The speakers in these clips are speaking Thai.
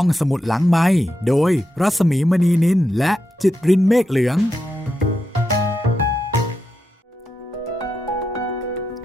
ห้องสมุดหลังไม้โดยรัสมีมณีนินและจิตรินเมฆเหลือง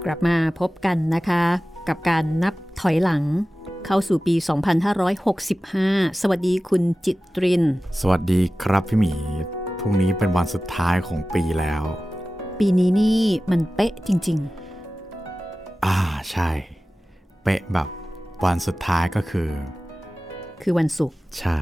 กลับมาพบกันนะคะ กับการนับถอยหลังเข้าสู่ปี 2565 สวัสดีคุณจิตริน สวัสดีครับพี่หมี พรุ่งนี้เป็นวันสุดท้ายของปีแล้ว ปีนี้นี่มันเป๊ะจริงอ่าใช่ เป๊ะแบบวันสุดท้ายก็คือๆ คือวันศุกร์ใช่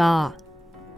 ก็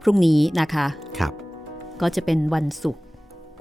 พรุ่งนี้นะคะครับ ก็จะเป็นวันศุกร์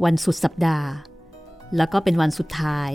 วันสุดสัปดาห์ แล้วก็เป็นวันสุดท้าย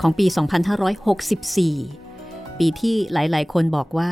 ของปี 2564 ปีที่หลาย ๆ คนบอกว่า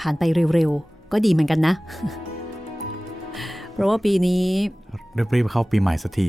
ผ่านไปเร็ว ๆ ก็ดีเหมือนกันนะ เพราะว่าปีนี้รีบๆเข้าปีใหม่สักที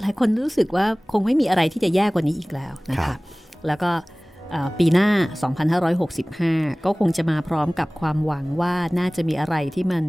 หลายคนรู้สึกว่าคงไม่มีอะไรที่จะแย่กว่านี้อีกแล้วนะครัคะบแล้วก็เอ่อ ปีหน้า 2565 ก็คงจะมาพร้อมกับความหวังว่าน่าจะมีอะไรที่มัน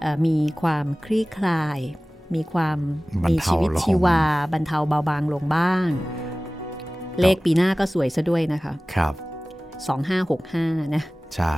เอ่อมีความคลี่คลาย มีความบรรมีเทาชีวิตลงชีวา บรรเทาเบาบางลงบ้าง เลขปีหน้าก็สวยซะด้วยนะคะ ครับ 2565 นะ ใช่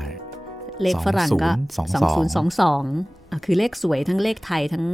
เลขฝรั่งก็ 2022 2022อะคือเลขสวยทั้งเลขไทยทั้ง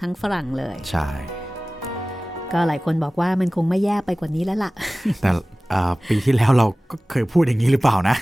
ทั้งฝรั่งเลย ใช่ ก็หลายคนบอกว่ามันคงไม่แย่ไปกว่านี้แล้วล่ะ แต่อ่าปีที่แล้วเราก็เคยพูดอย่างนี้หรือเปล่านะ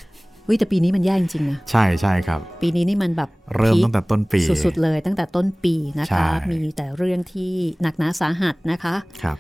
วิแต่ปีนี้มันแย่จริงๆนะใช่ใช่ครับ ปีนี้นี่มันแบบเริ่มพีคตั้งแต่ต้นปี สุดๆเลยตั้งแต่ต้นปีนะใช่คะ มีแต่เรื่องที่หนักหนาสาหัสนะคะครับ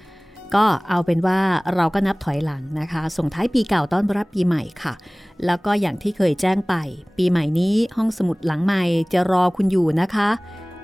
ก็เอาเป็นว่าเราก็นับถอยหลังนะคะ ส่งท้ายปีเก่าต้อนรับปีใหม่ค่ะ แล้วก็อย่างที่เคยแจ้งไป ปีใหม่นี้ห้องสมุดหลังใหม่จะรอคุณอยู่นะคะ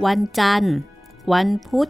วันจันทร์ วันพุธ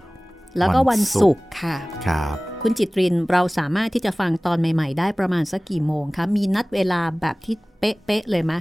แล้วก็วัวันนศุศุกกร์ร์ค่ะครับคุณจิตรินเราสามารถที่จะฟังตอนใหม่ ๆ ได้ประมาณสักกี่โมงคะมีนัดเวลาแบบที่เป๊ะๆเลยไหม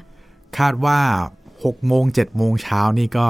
คาดว่า6โมง7โมงเช้านี่ก็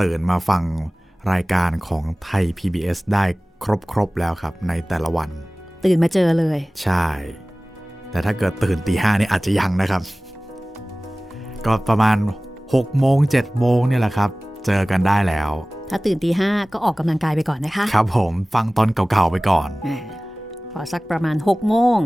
ตื่นมาฟังรายการของไทย PBS ได้ครบๆแล้วครับ ในแต่ละวัน ตื่นมาเจอเลย ใช่ แต่ถ้าเกิดตื่นตีห้านี่อาจจะยังนะครับ ก็ประมาณ6โมง7โมงเนี่ยแหละครับ เจอกันได้แล้ว ถ้าตื่นตีห้าก็ออกกำลังกายไปก่อนนะคะ ครับผมฟังตอนเก่าๆไปก่อนอ่าพอสักประมาณ6โมง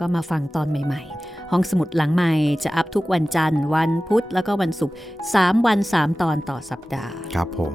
ก็มาฟังตอนใหม่ๆ ห้องสมุดหลังใหม่จะอัพทุกวันจันทร์วันพุธแล้วก็วันศุกร์3วัน 3 ตอนต่อสัปดาห์ ครับผม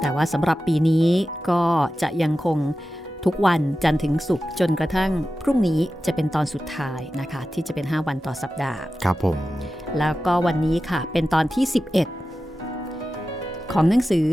แต่ว่าสำหรับปีนี้ก็จะยังคงทุกวันจันทร์ถึงศุกร์จนกระทั่งพรุ่งนี้จะเป็นตอนสุดท้ายนะคะ ที่จะเป็น 5 วันต่อสัปดาห์ ครับผม แล้วก็วันนี้ค่ะเป็นตอนที่ 11 ของหนังสือ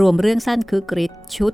รวมเรื่องสั้นคือกริดชุด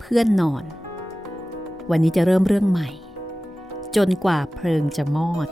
เพื่อนนอน วันนี้จะเริ่มเรื่องใหม่ จนกว่าเพลิงจะมอด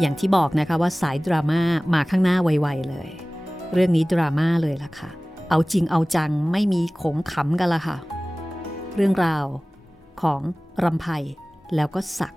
อย่างที่บอกนะคะว่าสายดราม่ามาข้างหน้าไวๆเลย เรื่องนี้ดราม่าเลยล่ะค่ะ เอาจริงเอาจังไม่มีขมขำกันละค่ะ เรื่องราวของรำไพแล้วก็ศัก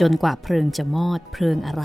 จนกว่าเพลิงจะมอดเพลิงอะไร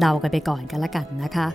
เดากันไปก่อนกันละกันนะคะ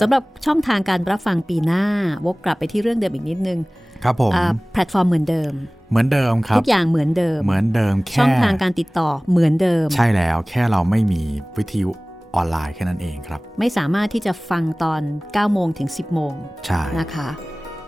สำหรับช่องทางการรับฟังปีหน้าวกกลับไปที่เรื่องเดิมอีกนิดนึง ครับผมอ่าแพลตฟอร์มเหมือนเดิม เหมือนเดิมครับทุกอย่างเหมือนเดิม เหเหมือนเดิมแค่ช่องทางการติดต่อเหมือนเดิม ใช่แล้วแค่เราไม่มีวิทยุออนไลน์แค่นั้นเองครับ ไม่สามารถที่จะฟังตอน 9 โมงถึง 10 โมงใช่นะคะ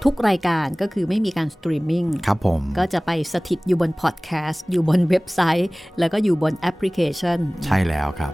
ทุกรายการก็คือไม่มีการสตรีมมิ่งครับผม ก็จะไปสถิตอยู่บนพอดแคสต์อยู่บนเว็บไซต์ แล้วก็อยู่บนแอปพลิเคชัน ใช่แล้วครับ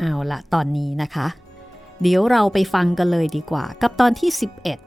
เอาละตอนนี้นะคะ เดี๋ยวเราไปฟังกันเลยดีกว่า กับตอนที่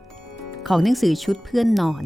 11 ของหนังสือชุดเพื่อนนอน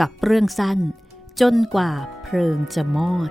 กับเรื่องสั้น จนกว่าเพลิงจะมอด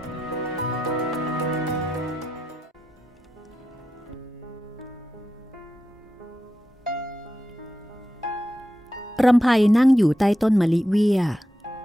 รำไพนั่งอยู่ใต้ต้นมะลิเวีย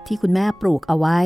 ที่คุณแม่ปลูกเอาไว้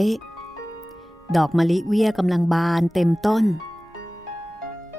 ดอกมะลิเวียกำลังบานเต็มต้น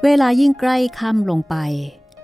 เวลายิ่งใกล้ค่ำลงไป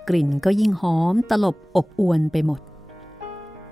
กลิ่นก็ยิ่งหอมตลบอบอวนไปหมด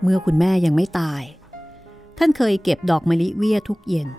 เมื่อคุณแม่ยังไม่ตาย ท่านเคยเก็บดอกมะลิเวียทุกเย็น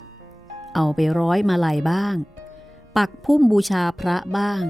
เอาไปร้อยมาลัยบ้าง ปักพุ่มบูชาพระบ้าง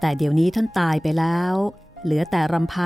แต่เดี๋ยวนี้ท่านตายไปแล้ว เหลือแต่รำไพ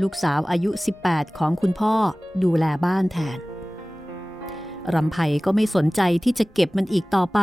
ลูกสาวอายุ 18 ของคุณพ่อดูแลบ้านแทนรำไพก็ไม่สนใจที่จะเก็บมันอีกต่อไป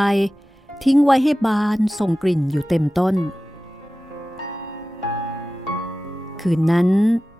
ทิ้งไว้ให้บานส่งกลิ่นอยู่เต็มต้น คืนนั้น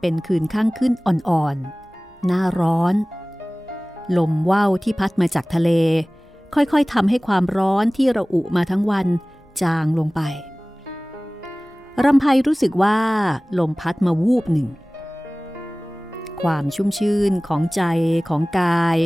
เป็นคืนข้างขึ้นอ่อนๆ หน้าร้อน ลมว่าวที่พัดมาจากทะเล ค่อยๆทำให้ความร้อนที่ระอุมาทั้งวันจางลงไปรำไพรู้สึกว่าลมพัดมาวูบหนึ่ง ความชุ่มชื่นของใจของกาย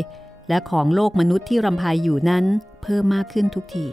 และของโลกมนุษย์ที่รำไพอยู่นั้นเพิ่มมากขึ้นทุกที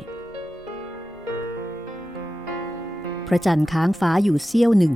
พระจันทร์ค้างฟ้าอยู่เสี้ยวหนึ่ง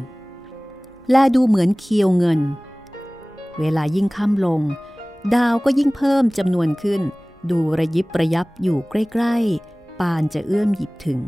และดูเหมือนเคียวเงิน เวลายิ่งค่ำลง ดาวก็ยิ่งเพิ่มจำนวนขึ้น ดูระยิบระยับอยู่ใกล้ ๆ ปานจะเอื้อมหยิบถึง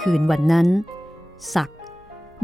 คืนวันนั้น ศัก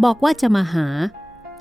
บอกว่าจะมาหา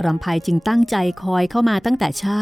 รำไพจึงตั้งใจคอยเข้ามาตั้งแต่เช้า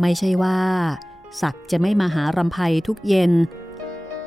ไม่ใช่ว่า ศักจะไม่มาหารำไพทุกเย็น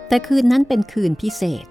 แต่คืนนั้นเป็นคืนพิเศษ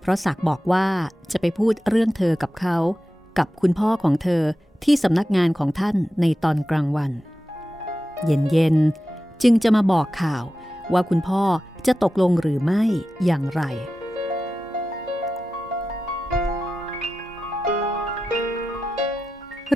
เพราะศักบอกว่าจะไปพูดเรื่องเธอกับเขา กับคุณพ่อของเธอที่สำนักงานของท่านในตอนกลางวัน เย็นๆ จึงจะมาบอกข่าวว่าคุณพ่อจะตกลงหรือไม่อย่างไร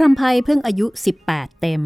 รำไพเพิ่งอายุ 18 เต็ม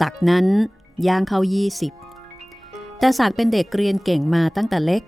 ศักนั้นย่างเข้า 20 แต่ศักเป็นเด็กเรียนเก่งมาตั้งแต่เล็ก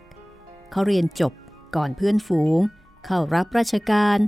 เขาเรียนจบก่อนเพื่อนฝูง เข้ารับราชการ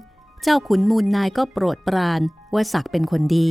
เจ้าขุนมูลนายก็โปรดปรานว่าศักเป็นคนดี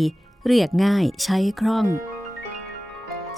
เรียกง่ายใช้คล่อง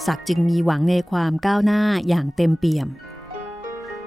ศักจึงมีหวังในความก้าวหน้าอย่างเต็มเปี่ยม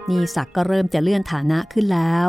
นี่ศักก็เริ่มจะเลื่อนฐานะขึ้นแล้ว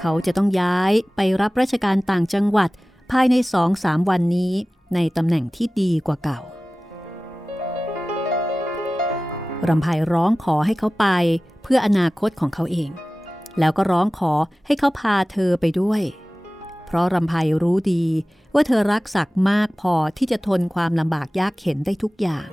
เขาจะต้องย้ายไปรับราชการต่างจังหวัดภายในสองสามวันนี้ในตำแหน่งที่ดีกว่าเก่า รำไพร้องขอให้เขาไปเพื่ออนาคตของเขาเอง แล้วก็ร้องขอให้เขาพาเธอไปด้วย เพราะรำไพรู้ดีว่าเธอรักศักมากพอที่จะทนความลำบากยากเข็นได้ทุกอย่าง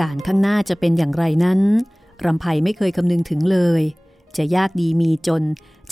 การข้างหน้าจะเป็นอย่างไรนั้นรำไพไม่เคยคำนึงถึงเลย จะยากดีมีจน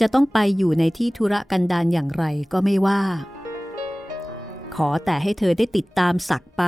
จะต้องไปอยู่ในที่ธุระกันดารอย่างไรก็ไม่ว่า ขอแต่ให้เธอได้ติดตามศักไป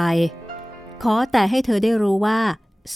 ขอแต่ให้เธอได้รู้ว่า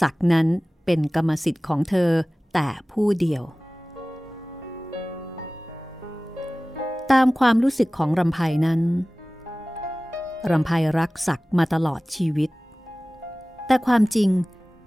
ศักนั้นเป็นกรรมสิทธิ์ของเธอแต่ผู้เดียว ตามความรู้สึกของรำไพนั้นรำไพรักศักมาตลอดชีวิต แต่ความจริง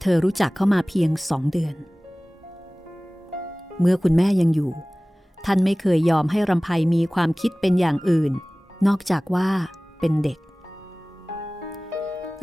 เธอรู้จักเข้ามาเพียงสองเดือน เมื่อคุณแม่ยังอยู่ ท่านไม่เคยยอมให้รำไพมีความคิดเป็นอย่างอื่น นอกจากว่าเป็นเด็ก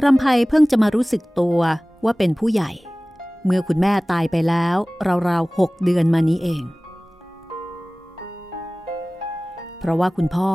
รำไพเพิ่งจะมารู้สึกตัวว่าเป็นผู้ใหญ่ เมื่อคุณแม่ตายไปแล้วราวๆหกเดือนมานี้เอง เพราะว่าคุณพ่อ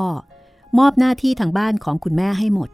มอบหน้าที่ทางบ้านของคุณแม่ให้หมด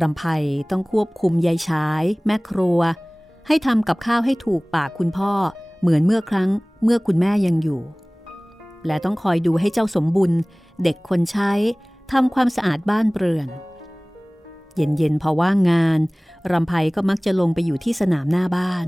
รำไพต้องควบคุมยายฉาย แม่ครัว ให้ทำกับข้าวให้ถูกปากคุณพ่อเหมือนเมื่อครั้งเมื่อคุณแม่ยังอยู่ และต้องคอยดูให้เจ้าสมบุญเด็กคนใช้ทำความสะอาดบ้านเปลือน เย็นๆพอว่างงานรำไพก็มักจะลงไปอยู่ที่สนามหน้าบ้าน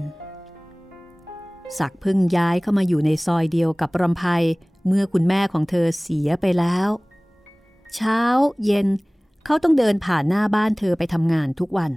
ศักพึ่งย้ายเข้ามาอยู่ในซอยเดียวกับรำไพเมื่อคุณแม่ของเธอเสียไปแล้ว เช้าเย็นเขาต้องเดินผ่านหน้าบ้านเธอไปทำงานทุกวัน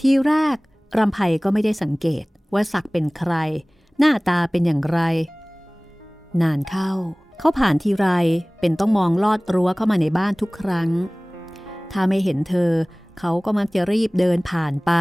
ทีแรกรำไพก็ไม่ได้สังเกตว่าศักเป็นใคร หน้าตาเป็นอย่างไร นานเข้า เขาผ่านทีไรเป็นต้องมองลอดรั้วเข้ามาในบ้านทุกครั้ง ถ้าไม่เห็นเธอ เขาก็มักจะรีบเดินผ่านไป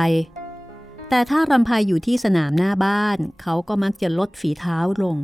แต่ถ้ารำไพอยู่ที่สนามหน้าบ้าน เขาก็มักจะลดฝีเท้าลง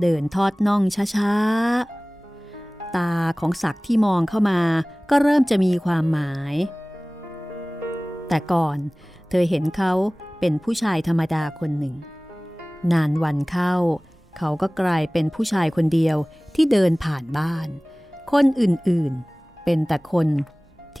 เดินทอดน่องช้าๆ ตาของศักที่มองเข้ามาก็เริ่มจะมีความหมาย แต่ก่อนเธอเห็นเขาเป็นผู้ชายธรรมดาคนหนึ่ง นานวันเข้า เขาก็กลายเป็นผู้ชายคนเดียวที่เดินผ่านบ้าน คนอื่นๆ เป็นแต่คน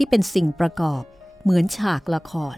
ที่เป็นสิ่งประกอบเหมือนฉากละคร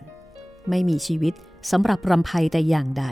ไม่มีชีวิตสำหรับรำไพแต่อย่างใด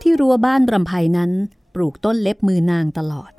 ที่รั้วบ้านรำไพนั้นปลูกต้นเล็บมือนางตลอด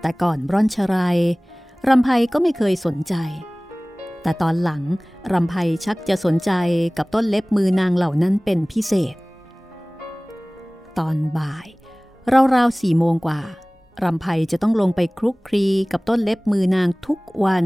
แต่ก่อนร่อนชรายรำไพก็ไม่เคยสนใจ แต่ตอนหลังรำไพชักจะสนใจกับต้นเล็บมือนางเหล่านั้นเป็นพิเศษ ตอนบ่ายราวๆสี่โมงกว่า รำไพจะต้องลงไปคลุกคลีกับต้นเล็บมือนางทุกวัน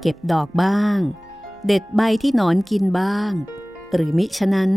เก็บดอกบ้าง เด็ดใบที่หนอนกินบ้าง หรือมิฉะนั้น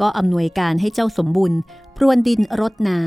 ก็อำนวยการให้เจ้าสมบุญพรวนดินรดน้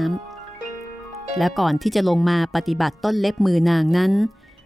ำและก่อนที่จะลงมาปฏิบัติต้นเล็บมือนางนั้น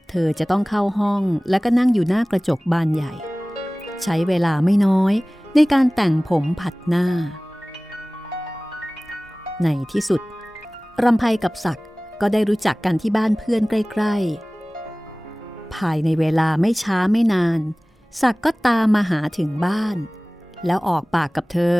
เธอจะต้องเข้าห้องและก็นั่งอยู่หน้ากระจกบานใหญ่ ใช้เวลาไม่น้อยในการแต่งผมผัดหน้า ในที่สุด รำไพกับศักด์ก็ได้รู้จักกันที่บ้านเพื่อนใกล้ๆ ภายในเวลาไม่ช้าไม่นาน ศักด์ก็ตามมาหาถึงบ้าน แล้วออกปากกับเธอ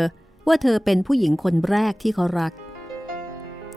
ว่าเธอเป็นผู้หญิงคนแรกที่เขารัก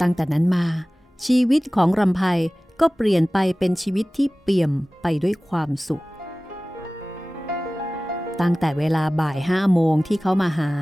ตั้งแต่นั้นมา ชีวิตของรำไพก็เปลี่ยนไปเป็นชีวิตที่เปี่ยมไปด้วยความสุข ตั้งแต่เวลาบ่ายห้าโมงที่เขามาหา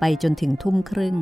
ไปจนถึงทุ่มครึ่ง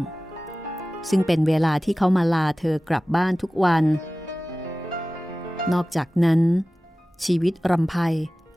ซึ่งเป็นเวลาที่เขามาลาเธอกลับบ้านทุกวัน นอกจากนั้น ชีวิตรำไพ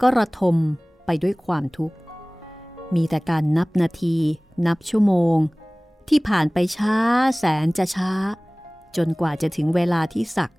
ก็ระทมไปด้วยความทุกข์ มีแต่การนับนาที นับชั่วโมง ที่ผ่านไปช้าแสนจะช้า จนกว่าจะถึงเวลาที่ศัก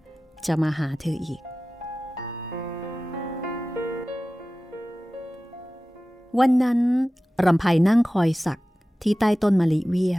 จะมาหาเธออีก วันนั้นรำไพนั่งคอยศักที่ใต้ต้นมะลิเวีย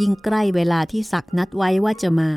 ยิ่งใกล้เวลาที่ศักนัดไว้ว่าจะมา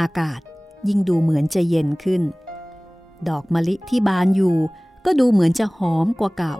อากาศยิ่งดูเหมือนจะเย็นขึ้น ดอกมะลิที่บานอยู่ ก็ดูเหมือนจะหอมกว่าเก่า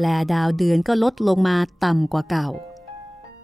และดาวเดือนก็ลดลงมาต่ำกว่าเก่า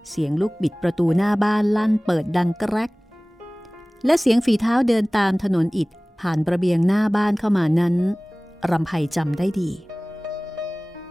เสียงลูกบิดประตูหน้าบ้านลั่นเปิดดังกรกและเสียงฝีเท้าเดินตามถนนอิฐผ่านประเบียงหน้าบ้านเข้ามานั้นรำไพจำได้ดี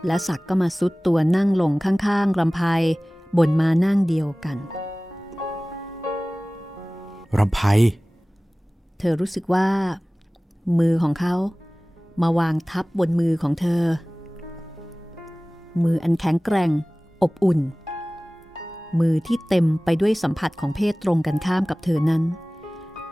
และศักก็มาซุดตัวนั่งลงข้างๆรำไพ บนมานั่งเดียวกันรำไพเธอรู้สึกว่า มือของเขามาวางทับบนมือของเธอ มืออันแข็งแกร่ง อบอุ่น มือที่เต็มไปด้วยสัมผัสของเพศตรงกันข้ามกับเธอนั้น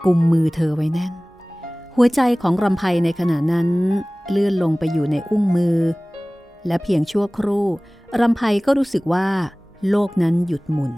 กุมมือเธอไว้แน่น หัวใจของรำไพในขณะนั้น เลื่อนลงไปอยู่ในอุ้งมือ และเพียงชั่วครู่รำไพก็รู้สึกว่า โลกนั้นหยุดหมุน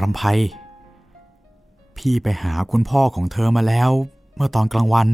รำไพพี่ไปหาคุณพ่อของเธอมาแล้ว เมื่อตอนกลางวัน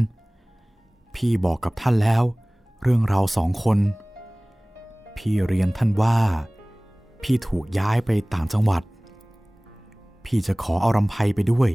พี่บอกกับท่านแล้ว เรื่องเราสองคน พี่เรียนท่านว่า พี่ถูกย้ายไปต่างจังหวัด พี่จะขอเอารำไพไปด้วย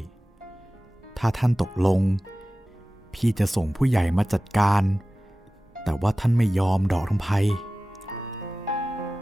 ถ้าท่านตกลง พี่จะส่งผู้ใหญ่มาจัดการ แต่ว่าท่านไม่ยอมดอกรำไพ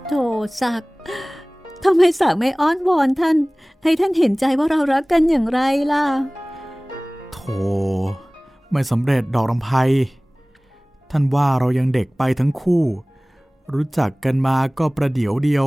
โถศักดิ์ทำไมศักดิ์ไม่อ้อนวอนท่าน ให้ท่านเห็นใจว่าเรารักกันอย่างไรล่ะโธ่ไม่สำเร็จดอกรำไพท่านว่าเรายังเด็กไปทั้งคู่ รู้จักกันมาก็ประเดี๋ยวเดียว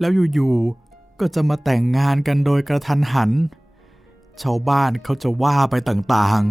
แล้วอยู่ๆก็จะมาแต่งงานกันโดยกระทันหัน ชาวบ้านเขาจะว่าไปต่าง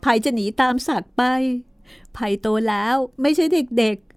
ไผ่จะหนีตามศักดิ์ไปไผ่โตแล้วไม่ใช่เด็กๆ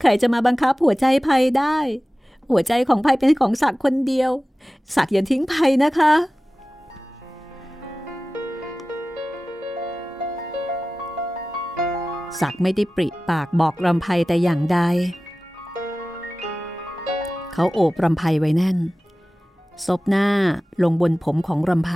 ใครจะมาบังคับหัวใจไผ่ได้ หัวใจของไผ่เป็นของศักดิ์คนเดียว ศักดิ์อย่าทิ้งไผ่นะคะ ศักดิ์ไม่ได้ปริปากบอกรำไพแต่อย่างใด เขาโอบรำไพไว้แน่น ซบหน้าลงบนผมของรำไพ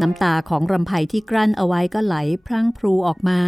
น้ำตาของรำไพที่กลั้นเอาไว้ก็ไหลพรั่งพรูออกมา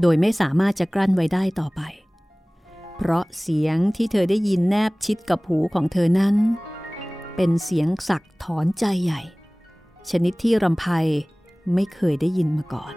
โดยไม่สามารถจะกลั้นไว้ได้ต่อไป เพราะเสียงที่เธอได้ยินแนบชิดกับหูของเธอนั้น เป็นเสียงสักถอนใจใหญ่ ชนิดที่รำไพไม่เคยได้ยินมาก่อน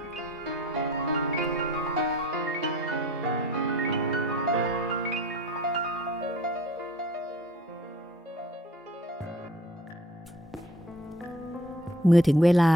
เมื่อถึงเวลา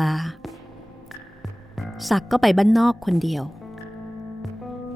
ศักก็ไปบ้านนอกคนเดียว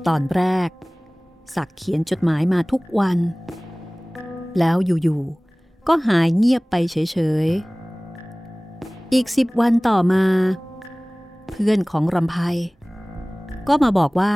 ตอนแรก ศักเขียนจดหมายมาทุกวัน แล้วอยู่ๆ ก็หายเงียบไปเฉยๆ อีกสิบวันต่อมา เพื่อนของรำไพก็มาบอกว่า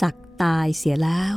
ศักตายเสียแล้ว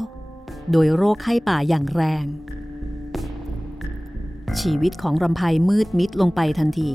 โดยโรคไข้ป่าอย่างแรง ชีวิตของรำไพมืดมิดลงไปทันที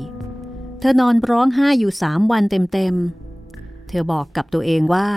เธอนอนร้องไห้อยู่สามวันเต็มๆ เธอบอกกับตัวเองว่า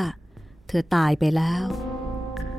เธอตายไปแล้ว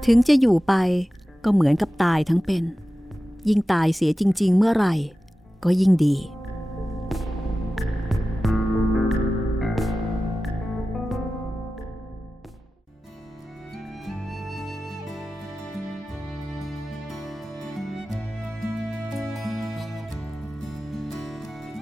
ถึงจะอยู่ไปก็เหมือนกับตายทั้งเป็น ยิ่งตายเสียจริง ๆ เมื่อไหร่ ก็ยิ่งดี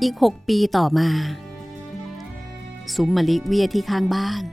อีกหกปีต่อมาซุ้มมะลิเวียที่ข้างบ้าน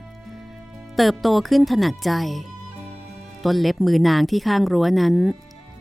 เติบโตขึ้นถนัดใจ ต้นเล็บมือนางที่ข้างรั้วนั้น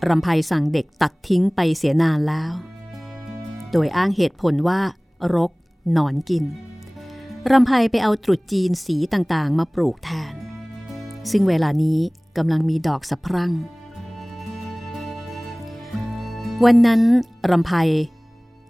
รำไพสั่งเด็กตัดทิ้งไปเสียนานแล้ว โดยอ้างเหตุผลว่า รกหนอนกิน รำไพไปเอาตรุษจีนสีต่างๆ มาปลูกแทน ซึ่งเวลานี้กำลังมีดอกสะพรั่ง วันนั้นรำไพ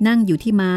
นั่งอยู่ที่ม้า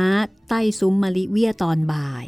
ใต้ซุ้มมะลิเวียตอนบ่าย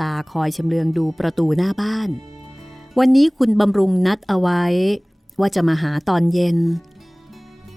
ตาคอยชำเลืองดูประตูหน้าบ้าน วันนี้คุณบำรุงนัดเอาไว้ ว่าจะมาหาตอนเย็น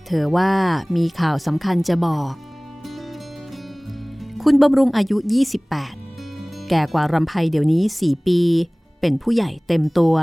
เธอว่ามีข่าวสำคัญจะบอก คุณบำรุงอายุ 28 แก่กว่ารำไพเดี๋ยวนี้ 4 ปี เป็นผู้ใหญ่เต็มตัว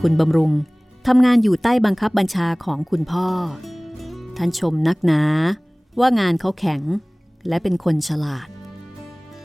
คุณบำรุงทำงานอยู่ใต้บังคับบัญชาของคุณพ่อ ท่านชมนักหนาว่างานเขาแข็งและเป็นคนฉลาด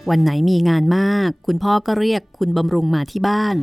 วันไหนมีงานมาก คุณพ่อก็เรียกคุณบำรุงมาที่บ้าน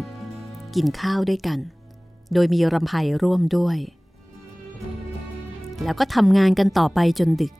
กินข้าวด้วยกัน โดยมีรำไพร่วมด้วย แล้วก็ทำงานกันต่อไปจนดึก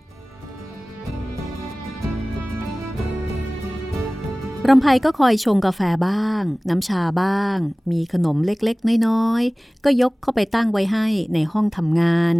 รำไพก็คอยชงกาแฟบ้าง น้ำชาบ้าง มีขนมเล็กๆ น้อยๆ ก็ยกเข้าไปตั้งไว้ให้ในห้องทำงาน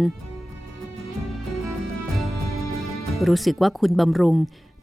รู้สึกว่าคุณบำรุง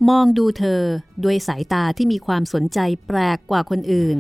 มองดูเธอด้วยสายตาที่มีความสนใจแปลกกว่าคนอื่น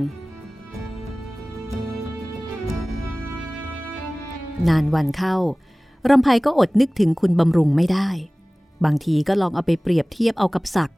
นานวันเข้ารำไพก็อดนึกถึงคุณบำรุงไม่ได้ บางทีก็ลองเอาไปเปรียบเทียบเอากับศัก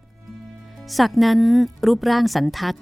ศักนั้นรูปร่างสันทัด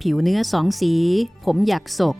ผิวเนื้อสองสี ผมหยักศก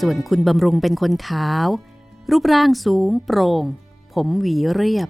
ส่วนคุณบำรุงเป็นคนขาว รูปร่างสูงโปร่ง ผมหวีเรียบ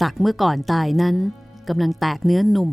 ศักเมื่อก่อนตายนั้นกำลังแตกเนื้อหนุ่ม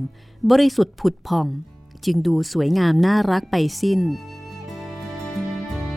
บริสุทธิ์ผุดผ่อง จึงดูสวยงามน่ารักไปสิ้น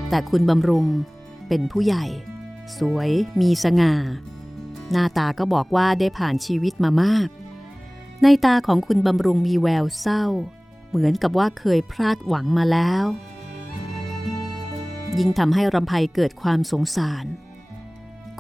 แต่คุณบำรุง เป็นผู้ใหญ่ สวยมีสง่า หน้าตาก็บอกว่าได้ผ่านชีวิตมามาก ในตาของคุณบำรุงมีแววเศร้า เหมือนกับว่าเคยพลาดหวังมาแล้ว ยิ่งทำให้รำไพเกิดความสงสาร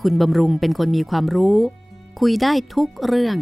คุณบำรุงเป็นคนมีความรู้ คุยได้ทุกเรื่อง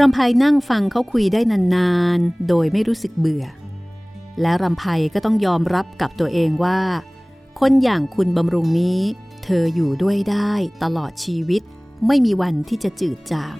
รำไพนั่งฟังเขาคุยได้นานๆ โดยไม่รู้สึกเบื่อ และรำไพก็ต้องยอมรับกับตัวเองว่า คนอย่างคุณบำรุงนี้ เธออยู่ด้วยได้ตลอดชีวิตไม่มีวันที่จะจืดจาง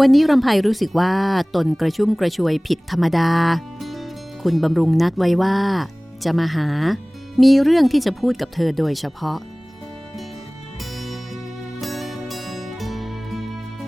วันนี้รำไพรู้สึกว่าตนกระชุ่มกระชวยผิดธรรมดา คุณบำรุงนัดไว้ว่า จะมาหา มีเรื่องที่จะพูดกับเธอโดยเฉพาะ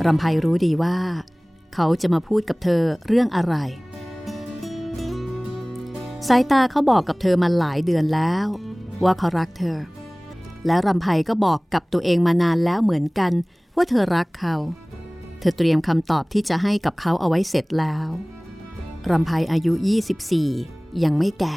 รำไพรู้ดีว่า เขาจะมาพูดกับเธอเรื่องอะไร สายตาเขาบอกกับเธอมาหลายเดือนแล้ว ว่าเขารักเธอ และรำไพก็บอกกับตัวเองมานานแล้วเหมือนกัน ว่าเธอรักเขา เธอเตรียมคำตอบที่จะให้กับเขาเอาไว้เสร็จแล้วรำไพอายุ 24 ยังไม่แก่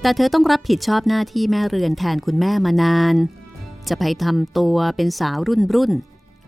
แต่เธอต้องรับผิดชอบหน้าที่แม่เรือนแทนคุณแม่มานาน จะไปทำตัวเป็นสาวรุ่นรุ่น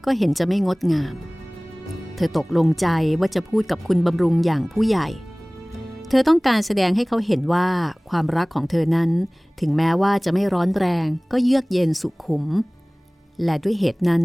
ก็เห็นจะไม่งดงาม ธอตกลงใจว่าจะพูดกับคุณบำรุงอย่างผู้ใหญ่ เธอต้องการแสดงให้เขาเห็นว่าความรักของเธอนั้น ถึงแม้ว่าจะไม่ร้อนแรงก็เยือกเย็นสุขุม และด้วยเหตุนั้น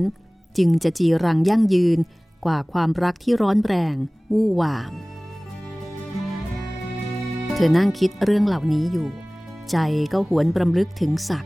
จึงจะจีรังยั่งยืนกว่าความรักที่ร้อนแรงวู่วาม เธอนั่งคิดเรื่องเหล่านี้อยู่ ใจก็หวนประลึกถึงศัก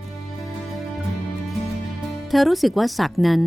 เธอรู้สึกว่าศักนั้น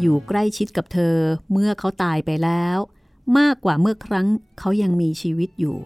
อยู่ใกล้ชิดกับเธอเมื่อเขาตายไปแล้ว มากกว่าเมื่อครั้งเขายังมีชีวิตอยู่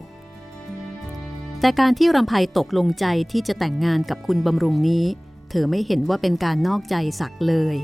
แต่การที่รำไพตกลงใจที่จะแต่งงานกับคุณบำรุงนี้ เธอไม่เห็นว่าเป็นการนอกใจศักเลย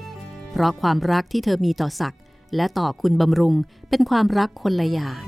เพราะความรักที่เธอมีต่อศักและต่อคุณบำรุงเป็นความรักคนละอย่าง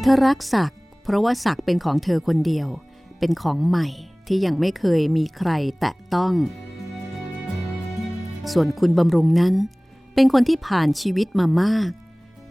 เธอรักศักเพราะว่าศักเป็นของเธอคนเดียว เป็นของใหม่ที่ยังไม่เคยมีใครแตะต้อง ส่วนคุณบำรุงนั้น เป็นคนที่ผ่านชีวิตมามาก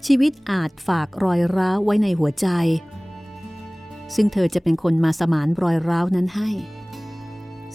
ชีวิตอาจฝากรอยร้าวไว้ในหัวใจ ซึ่งเธอจะเป็นคนมาสมานรอยร้าวนั้นให้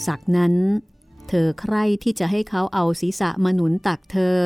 ศักนั้น เธอใคร่ที่จะให้เขาเอาศีรษะมาหนุนตักเธอ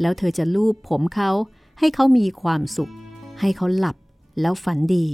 แล้วเธอจะลูบผมเขาให้เขามีความสุข ให้เขาหลับแล้วฝันดี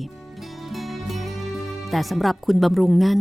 แต่สำหรับคุณบำรุงนั้น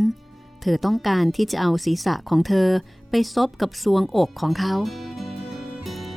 เธอต้องการที่จะเอาศีรษะของเธอ ไปซบกับซวงอกของเขา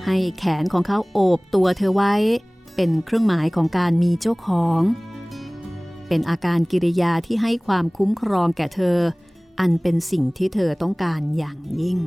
ให้แขนของเขาโอบตัวเธอไว้เป็นเครื่องหมายของการมีเจ้าของ เป็นอาการกิริยาที่ให้ความคุ้มครองแก่เธอ อันเป็นสิ่งที่เธอต้องการอย่างยิ่ง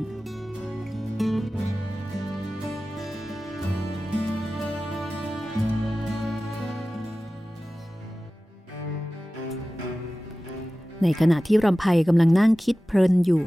ในขณะที่รำไพกำลังนั่งคิดเพลินอยู่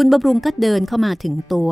คุณบำรุงก็เดินเข้ามาถึงตัว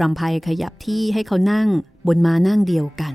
รำไพขยับที่ให้เขานั่งบนมานั่งเดียวกัน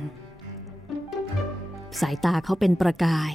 สายตาเขาเป็นประกาย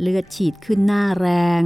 เลือดฉีดขึ้นหน้าแรง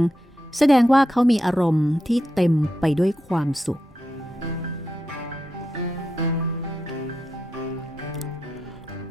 แสดงว่าเขามีอารมณ์ที่เต็มไปด้วยความสุข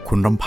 คุณรำไพ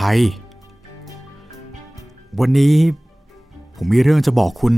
วันนี้ผมมีเรื่องจะบอกคุณ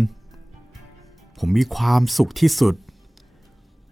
ผมมีความสุขที่สุด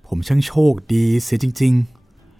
ผมช่างโชคดีเสียจริง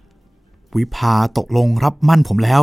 ๆ วิภาตกลงรับมั่นผมแล้ว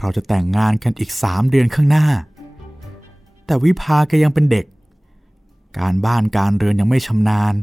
เราจะแต่งงานกันอีกสามเดือนข้างหน้า แต่วิภาแกยังเป็นเด็ก การบ้านการเรือนยังไม่ชำนาญ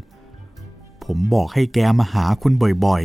ผมบอกให้แกมาหาคุณบ่อย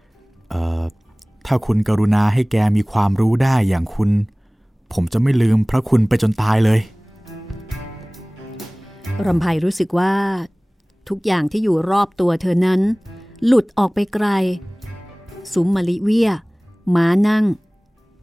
ๆ เอ่อ ถ้าคุณกรุณาให้แกมีความรู้ได้อย่างคุณ ผมจะไม่ลืมพระคุณไปจนตายเลยรำไพรู้สึกว่า ทุกอย่างที่อยู่รอบตัวเธอนั้น หลุดออกไปไกลสุมมะลิเวียม้านั่ง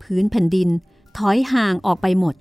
พื้นแผ่นดิน ถอยห่างออกไปหมด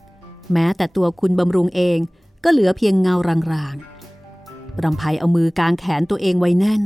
แม้แต่ตัวคุณบำรุงเองก็เหลือเพียงเงารางๆรำไพเอามือกางแขนตัวเองไว้แน่น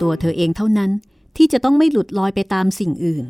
ตัวเธอเองเท่านั้นที่จะต้องไม่หลุดลอยไปตามสิ่งอื่น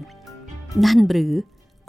นั่นหรือ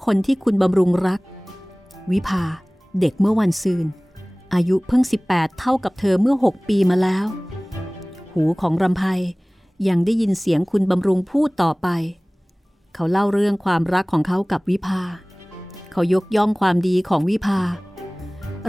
คนที่คุณบำรุงรัก วิภาเด็กเมื่อวันซืน อายุเพิ่ง 18 เท่ากับเธอเมื่อ 6 ปีมาแล้ว หูของรำไพยังได้ยินเสียงคุณบำรุงพูดต่อไป เขาเล่าเรื่องความรักของเขากับวิภา เขายกย่องความดีของวิภา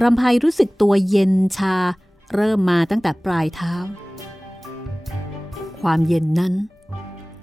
รำไพรู้สึกตัวเย็นชา เริ่มมาตั้งแต่ปลายเท้า ความเย็นนั้น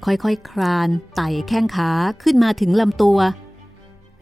ค่อยๆคคลานไต่แข้งขาขึ้นมาถึงลำตัว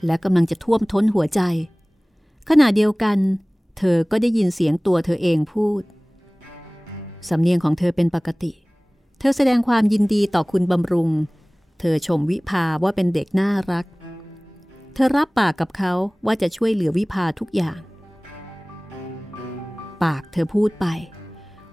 และกำลังจะท่วมท้นหัวใจ ขณะเดียวกัน เธอก็ได้ยินเสียงตัวเธอเองพูด สำเนียงของเธอเป็นปกติ เธอแสดงความยินดีต่อคุณบำรุง เธอชมวิภาว่าเป็นเด็กน่ารัก เธอรับปากกับเขาว่าจะช่วยเหลือวิภาทุกอย่าง ปากเธอพูดไป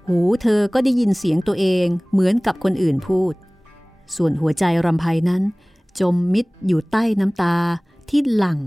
หูเธอก็ได้ยินเสียงตัวเองเหมือนกับคนอื่นพูด ส่วนหัวใจรำไพนั้น จมมิดอยู่ใต้น้ำตาที่หลั่ง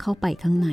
เข้าไปข้างใน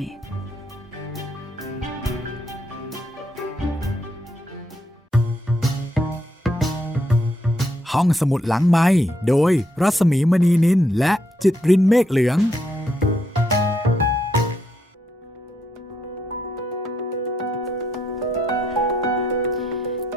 ห้องสมุดหลังไม้โดยรัสมีมณีนินและจิตรินเมฆเหลือง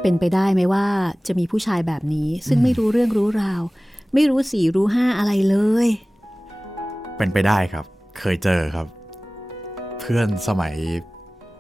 เป็นไปได้ไหมว่าจะมีผู้ชายแบบนี้ ซึ่งไม่รู้เรื่องรู้ราว ไม่รู้สี่รู้ห้าอะไรเลย เป็นไปได้ครับ เคยเจอครับ เพื่อนสมัย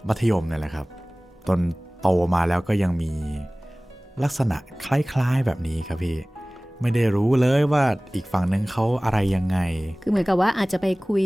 มัธยมเนี่ยแหละครับ ตนโตมาแล้วก็ยังมี ลักษณะคล้ายๆแบบนี้ครับพี่ไม่ได้รู้เลยว่าอีกฝั่งนึงเขาอะไรยังไง คือเหมือนกับว่าอาจจะไปคุย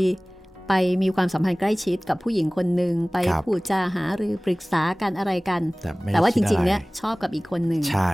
ไปมีความสัมพันธ์ใกล้ชิดกับผู้หญิงคนหนึ่งไปครับพูดจาหาหรือปรึกษากันอะไรกัน แต่ไม่แต่ว่าจคิดริงอะๆไเนี่ยชอบกับอีกคนหนึ่งใช่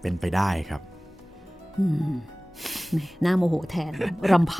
เป็นไปได้ครับอืมแหมหน้าโมโหแทนรำไพ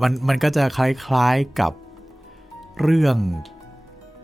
มันมันก็จะคล้ายๆกับเรื่อง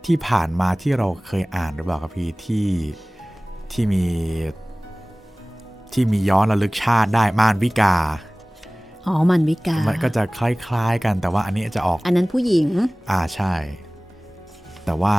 ที่ผ่านมาที่เราเคยอ่านหรือเปล่าครับพี่ที่ที่มีที่มีย้อนระลึกชาติได้มานวิกาอ๋อมันวิกา มันก็จะคล้ายๆกันแต่ว่าอันนี้จะออก อันนั้นผู้หญิง อ่าใช่ แต่ว่า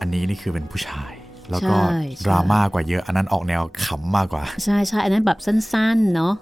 อันนี้นี่คือเป็นผู้ชาย แล้วก็ใช่ใช่ดราม่ากว่าเยอะ อันนั้นออกแนวขำมากกว่า ใช่ใช่อันนั้นแบบสั้นๆเนาะ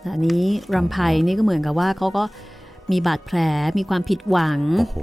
แต่อันนี้รำไพนี่ก็เหมือนกับว่าเขาก็มีบาดแผลมีความผิดหวัง โอ้โห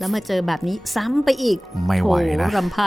แล้วมาเจอแบบนี้ซ้ำไปอีก ไม่ไหวนะโรำไพ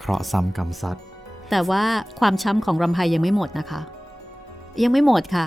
เคราะห์ซ้ำกรรมซัดแต่ว่าความช้ำของรำไพยังไม่หมดนะคะ ยังไม่หมดค่ะ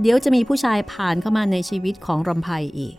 เดี๋ยวจะมีผู้ชายผ่านเข้ามาในชีวิตของรำไพอีก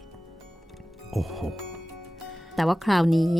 โอ้โห แต่ว่าคราวนี้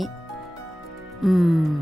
อืม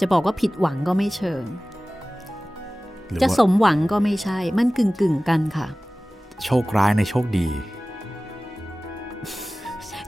จะบอกว่าผิดหวังก็ไม่เชิงหรือจะว่าสมหวังก็ไม่ใช่ มันกึ่งกึ่งๆกันค่ะ โชคร้ายในโชคดี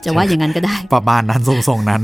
จะว่าอย่างนั้นก็ได้ ประมาณนั้นทรงๆนั้น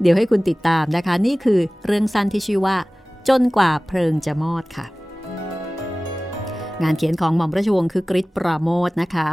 เดี๋ยวให้คุณติดตามนะคะ นี่คือเรื่องสั้นที่ชื่อว่า จนกว่าเพลิงจะมอดค่ะ งานเขียนของหม่อมราชวงศ์คือกริชปราโมทนะคะ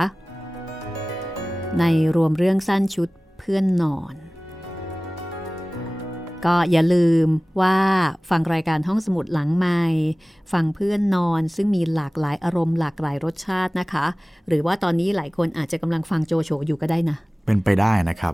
ในรวมเรื่องสั้นชุดเพื่อนนอน ก็อย่าลืมว่าฟังรายการห้องสมุดหลังใหม่ ฟังเพื่อนนอนซึ่งมีหลากหลายอารมณ์หลากหลายรสชาตินะคะ หรือว่าตอนนี้หลายคนอาจจะกำลังฟังโจโฉอยู่ก็ได้นะ เป็นไปได้นะครับ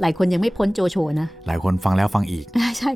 หลายคนยังไม่พ้นโจโฉนะ หลายคนฟังแล้วฟังอีก ใช่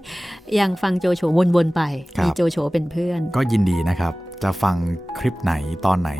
ยังฟังโจโฉวนๆไปครับมีโจโฉเป็นเพื่อน ก็ยินดีนะครับ จะฟังคลิปไหนตอนไหน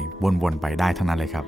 วนๆไปได้ทั้งนั้นเลยครับ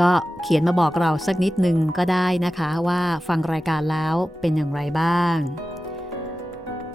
ก็เขียนมาบอกเราสักนิดนึงก็ได้นะคะว่าฟังรายการแล้วเป็นอย่างไรบ้าง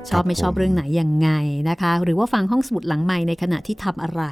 ชอบไม่ชอบผมเรื่องไหนยังไงนะคะ หรือว่าฟังห้องสมุดหลังใหม่ในขณะที่ทำอะไร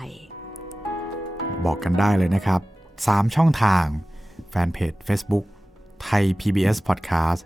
บอกกันได้เลยนะครับ 3 ช่องทาง แฟนเพจ Facebook ไทย PBS Podcast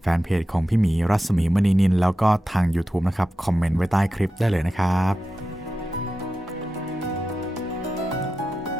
แฟนเพจของพี่หมีรัศมีมณีนิน แล้วก็ทาง YouTube นะครับ คอมเมนต์ไว้ใต้คลิปได้เลยนะครับ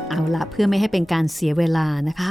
เอาละเพื่อไม่ให้เป็นการเสียเวลานะคะ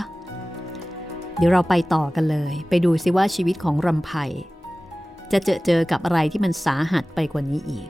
เดี๋ยวเราไปต่อกันเลย ไปดูซิว่าชีวิตของรำไพจะเจอเจอกับอะไรที่มันสาหัสไปกว่านี้อีก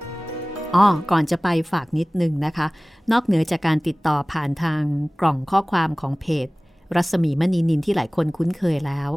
อ้อก่อนจะไปฝากนิดนึงนะคะ นอกเหนือจากการติดต่อผ่านทางกล่องข้อความของเพจ รัศมีมณีนินที่หลายคนคุ้นเคยแล้ว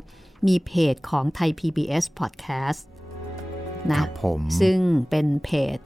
มีเพจของไทย PBS Podcast คนะรับผมซึ่งเป็นเพจ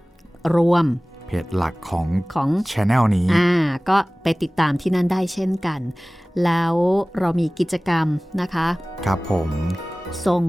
รวมเพจหลักของของช anel นี้อ่าก็ไปติดตามที่นั่นได้เช่นกัน แล้วเรามีกิจกรรมนะคะ ครับผม ส่ง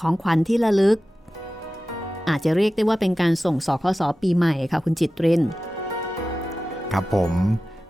ของขวัญที่ระลึก อาจจะเรียกได้ว่าเป็นการส่งสคสปีใหม่ค่ะคุณจิตริน ครับผม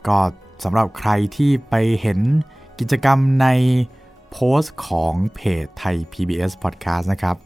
ก็ สำหรับใครที่ไปเห็นกิจกรรมในโพสต์ของเพจไทย PBS Podcast นะครับ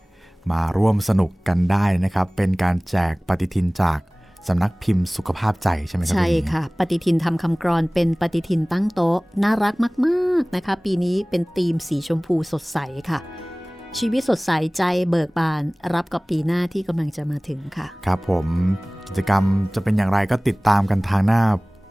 มาร่วมสนุกกันได้นะครับ เป็นการแจกปฏิทินจากสำนักพิมพ์สุขภาพใจใช่ไหมครับใช่พี่หมีค่ะ ปฏิทินทำคำกรอนเป็นปฏิทินตั้งโต๊ะ น่ารักมากๆนะคะ ปีนี้เป็นธีมสีชมพูสดใสค่ะ ชีวิตสดใสใจเบิกบานรับกับปีหน้าที่กำลังจะมาถึงค่ะ ครับผมกิจกรรมจะเป็นอย่างไรก็ติดตามกันทางหน้า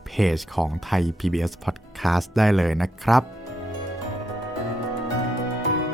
เพจของไทย PBS Podcast ได้เลยนะครับ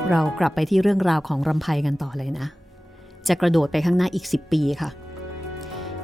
เรากลับไปที่เรื่องราวของรำไพกันต่อเลยนะ จะกระโดดไปข้างหน้าอีก 10 ปีค่ะ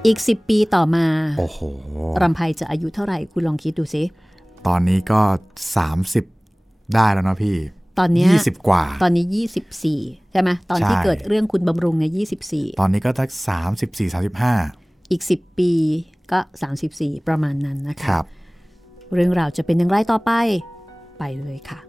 อีก 10 ปีต่อมา โอ้โหรำไพจะอายุเท่าไหร่คุณลองคิดดูสิ ตอนนี้ก็ 30 ได้แล้วเนาะพี่ตอนเนี้ย20กว่า ตอนนี้24ใช่ไหมตอนที่ใช่เกิดเรื่องคุณบำรุงเนี่ยตอนนี้ก็สัก34 35 24อีก10ปี ก็ 34 ประมาณนั้นนะคคะรับเรื่องราวจะเป็นอย่างไรต่อไปไปเลยค่ะ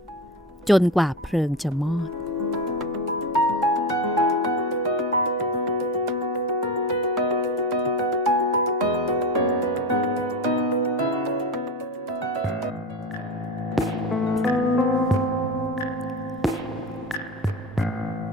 จนกว่าเพลิงจะมอด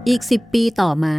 อีกสิบปีต่อมา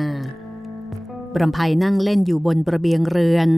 บรำไพนั่งเล่นอยู่บนระเบียงเรือน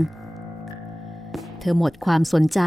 เธอหมดความสนใจ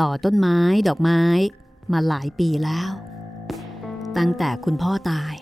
ต่อต้นไม้ดอกไม้มาหลายปีแล้ว ตั้งแต่คุณพ่อตาย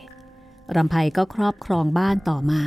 รำไพก็ครอบครองบ้านต่อมา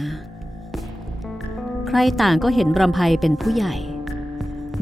ใครต่างก็เห็นรำไพเป็นผู้ใหญ่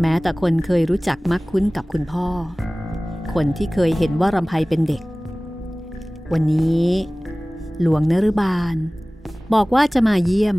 แม้แต่คนเคยรู้จักมักคุ้นกับคุณพ่อ คนที่เคยเห็นว่ารำไพเป็นเด็ก วันนี้ หลวงนรุบาล บอกว่าจะมาเยี่ยม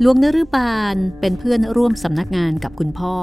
หลวงนรุบาลเป็นเพื่อนร่วมสำนักงานกับคุณพ่อ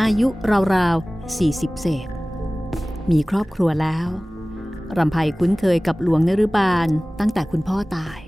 อายุราวๆ 40 เศษ มีครอบครัวแล้วรำไพคุ้นเคยกับหลวงนรุบาลตั้งแต่คุณพ่อตาย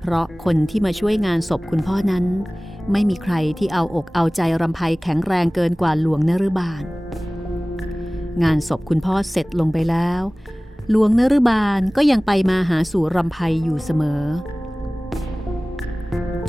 เพราะคนที่มาช่วยงานศพคุณพ่อนั้น ไม่มีใครที่เอาอกเอาใจรำไพแข็งแรงเกินกว่าหลวงนรุบาล งานศพคุณพ่อเสร็จลงไปแล้ว หลวงนรุบาลก็ยังไปมาหาสู่รำไพอยู่เสมอ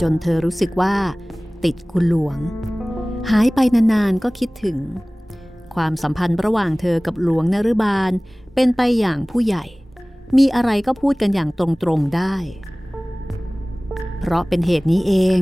จนเธอรู้สึกว่า ติดคุณหลวง หายไปนานๆก็คิดถึง ความสัมพันธ์ระหว่างเธอกับหลวงนรุบาลเป็นไปอย่างผู้ใหญ่ มีอะไรก็พูดกันอย่างตรงๆได้ เพราะเป็นเหตุนี้เอง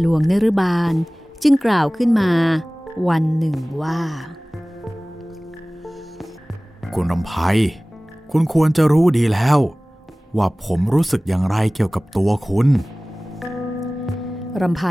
หลวงนรุบาลจึงกล่าวขึ้นมา วันหนึ่งว่า คุณรำไพคุณควรจะรู้ดีแล้ว ว่าผมรู้สึกอย่างไรเกี่ยวกับตัวคุณ รำไพ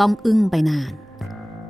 ต้องอึ้งไปนาน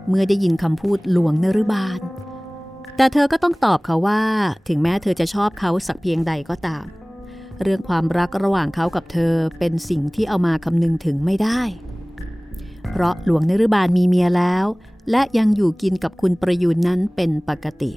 เมื่อได้ยินคำพูดหลวงนรุบาล แต่เธอก็ต้องตอบเขาว่า ถึงแม้เธอจะชอบเขาสักเพียงใดก็ตาม เรื่องความรักระหว่างเขากับเธอเป็นสิ่งที่เอามาคำนึงถึงไม่ได้ เพราะหลวงนรุบาลมีเมียแล้ว และยังอยู่กินกับคุณประยูนนั้นเป็นปกติ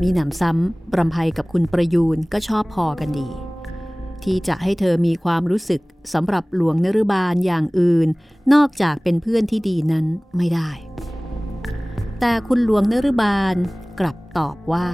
มีหนำซ้ำรำไพกับคุณประยูนก็ชอบพอกันดี ที่จะให้เธอมีความรู้สึกสำหรับหลวงนรุบาลอย่างอื่น นอกจากเป็นเพื่อนที่ดีนั้นไม่ได้ แต่คุณหลวงนรุบาลกลับตอบว่า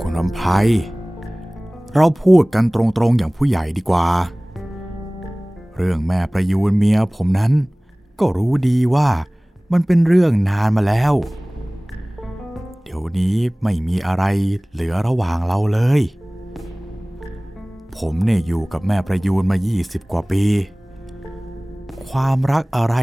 คุณลำไพเราพูดกันตรงๆอย่างผู้ใหญ่ดีกว่า เรื่องแม่ประยูนเมียผมนั้น ก็รู้ดีว่ามันเป็นเรื่องนานมาแล้ว ดี๋ยวนี้ไม่มีอะไรเหลือระหว่างเราเลย ผมเนี่ยอยู่กับแม่ประยูนมา 20 กว่าปี ความรักอะไร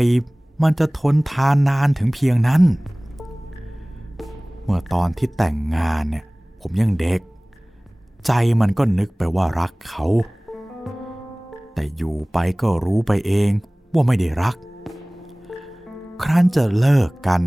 มันจะทนทานนานถึงเพียงนั้น เมื่อตอนที่แต่งงานเนี่ย ผมยังเด็ก ใจมันก็นึกไปว่ารักเขา แต่อยู่ไปก็รู้ไปเองว่าไม่ได้รัก ครั้นจะเลิกกัน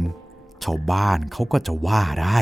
ชาวบ้านเขาก็จะว่าได้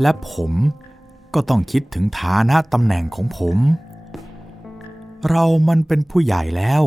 และผมก็ต้องคิดถึงฐานะตำแหน่งของผม เรามันเป็นผู้ใหญ่แล้ว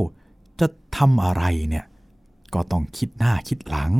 จะทำอะไรเนี่ย ก็ต้องคิดหน้าคิดหลัง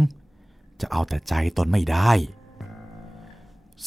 จะเอาแต่ใจตนไม่ได้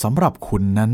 สำหรับคุณนั้น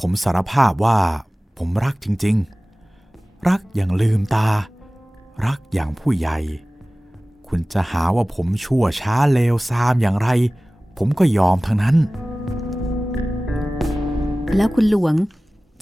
ผมสารภาพว่าผมรักจริงๆ รักอย่างลืมตา รักอย่างผู้ใหญ่ คุณจะหาว่าผมชั่วช้าเลวซามอย่างไร ผมก็ยอมทั้งนั้น แล้วคุณหลวง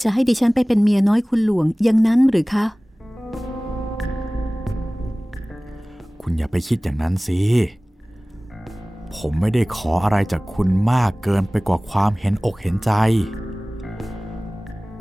จะให้ดิฉันไปเป็นเมียน้อยคุณหลวงอย่างนั้นหรือคะ คุณอย่าไปคิดอย่างนั้นสิ ผมไม่ได้ขออะไรจากคุณมากเกินไปกว่าความเห็นอกเห็นใจ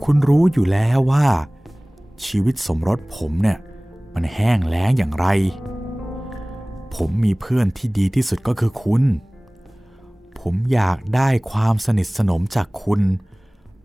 คุณรู้อยู่แล้วว่า ชีวิตสมรสผมเนี่ย มันแห้งแล้งอย่างไร ผมมีเพื่อนที่ดีที่สุดก็คือคุณ ผมอยากได้ความสนิทสนมจากคุณ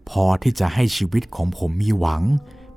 พอที่จะให้ชีวิตของผมมีหวัง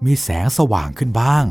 มีแสงสว่างขึ้นบ้าง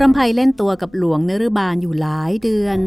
รำไพเล่นตัวกับหลวงเนรุบาลอยู่หลายเดือน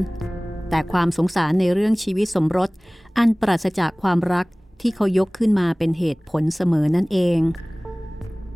แต่ความสงสารในเรื่องชีวิตสมรส อันปราศจากความรักที่เขายกขึ้นมาเป็นเหตุผลเสมอนั่นเอง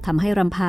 ทำให้รำไพ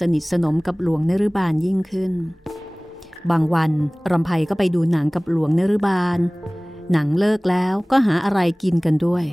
สนิทสนมกับหลวงเนรุบาลยิ่งขึ้น บางวันรำไพก็ไปดูหนังกับหลวงเนรุบาล หนังเลิกแล้วก็หาอะไรกินกันด้วย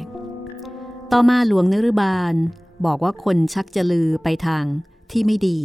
ต่อมาหลวงเนรุบาลบอกว่าคนชักจะลือไปทางที่ไม่ดี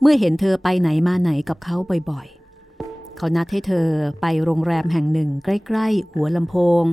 เมื่อเห็นเธอไปไหนมาไหนกับเขาบ่อยๆ เขานัดให้เธอไปโรงแรมแห่งหนึ่งใกล้ๆ หัวลำโพง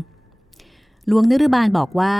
หลวงนรุบาลบอกว่า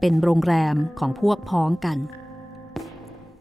เป็นโรงแรมของพวกพ้องกัน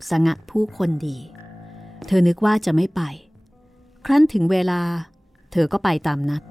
สงัดผู้คนดี เธอนึกว่าจะไม่ไป ครั้นถึงเวลา เธอก็ไปตามนัด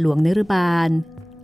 หลวงนรุบาล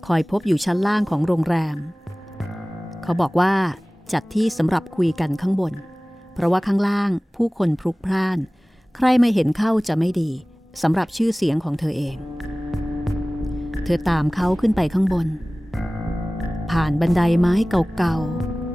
คอยพบอยู่ชั้นล่างของโรงแรม เขาบอกว่าจัดที่สำหรับคุยกันข้างบน เพราะว่าข้างล่างผู้คนพลุกพล่าน ใครไม่เห็นเข้าจะไม่ดีสำหรับชื่อเสียงของเธอเอง เธอตามเขาขึ้นไปข้างบน ผ่านบันไดไม้เก่า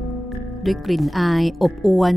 ๆ ด้วยกลิ่นอายอบอวน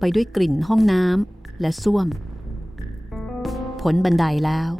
ไปด้วยกลิ่นห้องน้ำและส้วม ผลบันไดแล้ว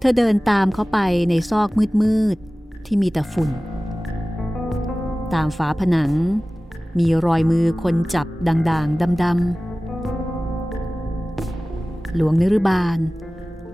เธอเดินตามเขาไปในซอกมืดๆที่มีแต่ฝุ่น ตามฝาผนัง มีรอยมือคนจับด่างๆดำๆ หลวงนรุบาล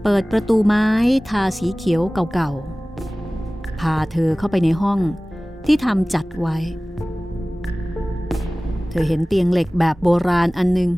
เปิดประตูไม้ทาสีเขียวเก่าๆ พาเธอเข้าไปในห้องที่ทำจัดไว้ เธอเห็นเตียงเหล็กแบบโบราณอันหนึ่ง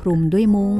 คลุมด้วยมุง้ง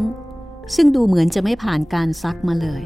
ซึ่งดูเหมือนจะไม่ผ่านการซักมาเลย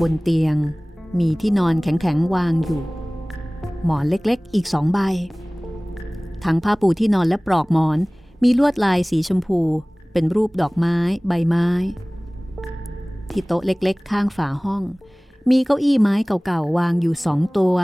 บนเตียงมีที่นอนแข็งๆวางอยู่ หมอนเล็กๆ อีกสองใบ ทั้งผ้าปูที่นอนและปลอกหมอนมีลวดลายสีชมพู เป็นรูปดอกไม้ ใบไม้ ที่โต๊ะเล็กๆ ข้างฝาห้อง มีเก้าอี้ไม้เก่าๆ วางอยู่สองตัว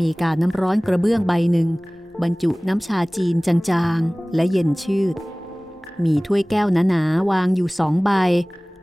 มีการน้ำร้อนกระเบื้องใบหนึ่ง บรรจุน้ำชาจีนจางๆ และเย็นชืด มีถ้วยแก้วหนาๆวางอยู่สองใบ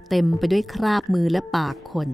เต็มไปด้วยคราบมือและปากคน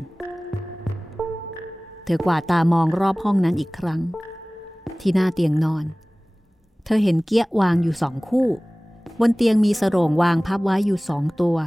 เธอกวาดตามองรอบห้องนั้นอีกครั้ง ที่หน้าเตียงนอน เธอเห็นเกี้ยวางอยู่สองคู่ บนเตียงมีสรงวางพับไว้อยู่สองตัว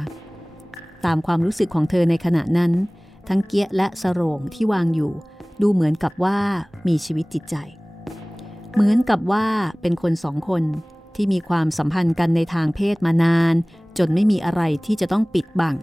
ตามความรู้สึกของเธอในขณะนั้น ทั้งเกี้ยและสรงที่วางอยู่ ดูเหมือนกับว่ามีชีวิตจิตใจ เหมือนกับว่าเป็นคนสองคน ที่มีความสัมพันธ์กันในทางเพศมานาน จนไม่มีอะไรที่จะต้องปิดบัง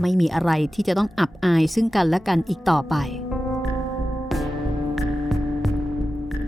ไม่มีอะไรที่จะต้องอับอายซึ่งกันและกันอีกต่อไป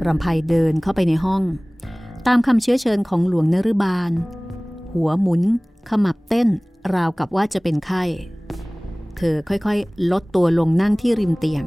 รำไพเดินเข้าไปในห้อง ตามคำเชื้อเชิญของหลวงนรุบาล หัวหมุน ขมับเต้น ราวกับว่าจะเป็นไข้ เธอค่อยๆ ลดตัวลงนั่งที่ริมเตียง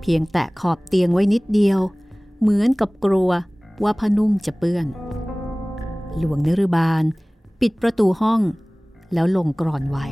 เพียงแตะขอบเตียงไว้นิดเดียว เหมือนกับกลัว ว่าผ้านุ่งจะเปื้อน หลวงนรุบาลปิดประตูห้องแล้วลงกรอนไว้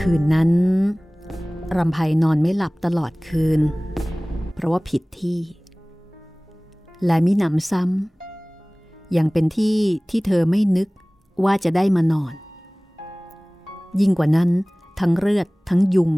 คืนนั้นรำไพนอนไม่หลับตลอดคืน เพราะว่าผิดที่ และมิหนำซ้ำยังเป็นที่ที่เธอไม่นึกว่าจะได้มานอน ยิ่งกว่านั้น ทั้งเลือด ทั้งยุง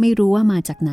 ไม่รู้ว่ามาจากไหน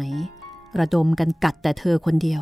ระดมกันกัดแต่เธอคนเดียว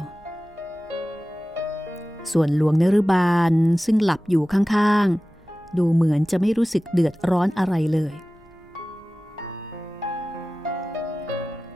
ส่วนหลวงเนรุบาลซึ่งหลับอยู่ข้างๆ ดูเหมือนจะไม่รู้สึกเดือดร้อนอะไรเลย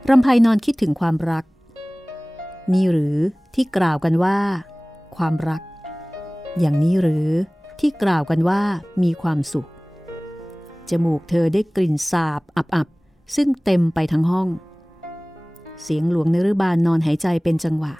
รำไพนอนคิดถึงความรัก นี่หรือที่กล่าวกันว่า ความรัก อย่างนี้หรือที่กล่าวกันว่ามีความสุขจมูกเธอได้กลิ่นสาบอับ ซึ่งเต็มไปทั้งห้อง เสียงหลวงนรุบาลนอนหายใจเป็นจังหวะ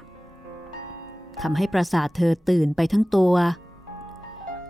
ทำให้ประสาทเธอตื่นไปทั้งตัว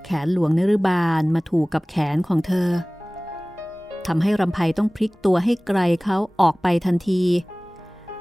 แขนหลวงนรุบาลมาถูกกับแขนของเธอทำให้รำไพต้องพลิกตัวให้ไกลเขาออกไปทันที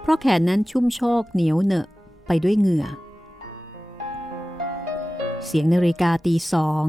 เพราะแขนนั้นชุ่มโชกเหนียวเหนอะไปด้วยเหงื่อ เสียงนาฬิกาตีสอง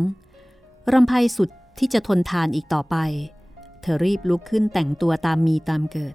รำไพสุดที่จะทนทานอีกต่อไป เธอรีบลุกขึ้นแต่งตัวตามมีตามเกิด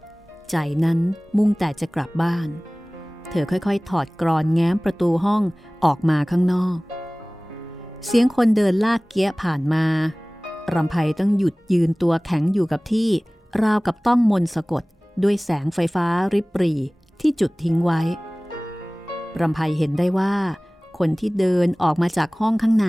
ใจนั้นมุ่งแต่จะกลับบ้าน เธอค่อยๆ ถอดกรอนแง้มประตูห้องออกมาข้างนอก เสียงคนเดินลากเกี้ยผ่านมารำไพต้องหยุดยืนตัวแข็งอยู่กับที่ ราวกับต้องมนสะกดด้วยแสงไฟฟ้าริบปรีที่จุดทิ้งไว้รำไพเห็นได้ว่า คนที่เดินออกมาจากห้องข้างใน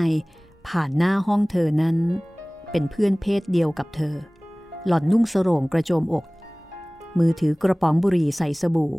ผ่านหน้าห้องเธอนั้น เป็นเพื่อนเพศเดียวกับเธอ หล่อนนุ่งสโรงกระโจมอก มือถือกระป๋องบุหรี่ใส่สบู่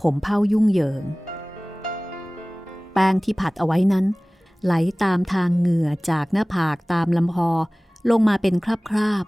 ผมเผายุ่งเหยิง แป้งที่ผัดเอาไว้นั้น ไหลตามทางเหงื่อจากหน้าผากตามลำคอลงมาเป็นคราบคราบ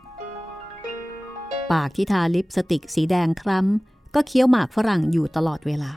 ปากที่ทาลิปสติกสีแดงคล้ำ ก็เคี้ยวหมากฝรั่งอยู่ตลอดเวลา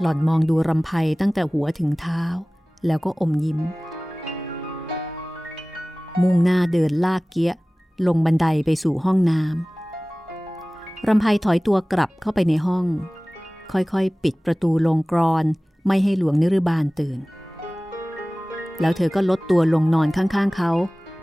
หล่อนมองดูรำไพตั้งแต่หัวถึงเท้า แล้วก็อมยิ้ม มุ่งหน้าเดินลากเกี้ย ลงบันไดไปสู่ห้องน้ำรำไพถอยตัวกลับเข้าไปในห้อง ค่อยๆ ปิดประตูลงกรอนไม่ให้หลวงนิรบาลตื่น แล้วเธอก็ลดตัวลงนอนข้างๆเขา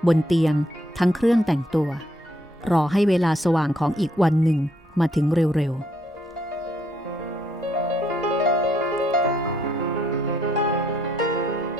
บนเตียงทั้งเครื่องแต่งตัว รอให้เวลาสว่างของอีกวันหนึ่งมาถึงเร็วๆ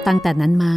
ตั้งแต่นั้นมา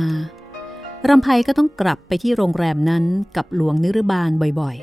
รำไพก็ต้องกลับไปที่โรงแรมนั้นกับหลวงนิรบาลบ่อย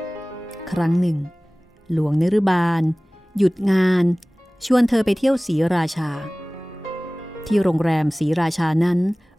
ๆ ครั้งหนึ่ง หลวงนิรบาล หยุดงาน ชวนเธอไปเที่ยวศรีราชา ที่โรงแรมศรีราชานั้น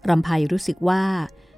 รำไพรู้สึกว่า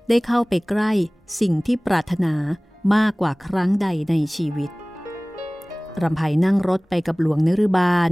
ได้เข้าไปใกล้สิ่งที่ปรารถนามากกว่าครั้งใดในชีวิตรำไพนั่งรถไปกับหลวงนรุบาล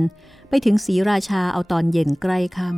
ไปถึงศรีราชาเอาตอนเย็นใกล้ค่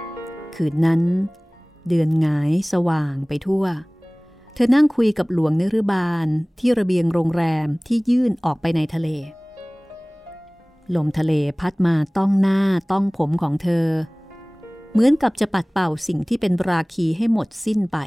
ำคืนนั้น เดือนหงายสว่างไปทั่ว เธอนั่งคุยกับหลวงนรบาลที่ระเบียงโรงแรมที่ยื่นออกไปในทะเล ลมทะเลพัดมาต้องหน้าต้องผมของเธอ เหมือนกับจะปัดเป่าสิ่งที่เป็นราคีให้หมดสิ้นไป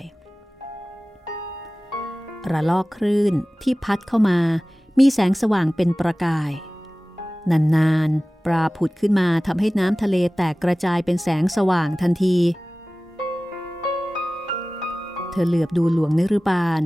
ระลอกคลื่นที่พัดเข้ามามีแสงสว่างเป็นประกาย นานๆปลาผุดขึ้นมาทำให้น้ำทะเลแตกกระจายเป็นแสงสว่างทันที เธอเหลือบดูหลวงนรุบาล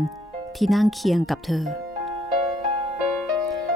ที่นั่งเคียงกับเธอ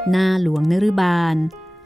หน้าหลวงนรุบาล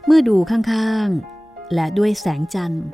เมื่อดูข้างๆ และด้วยแสงจันทร์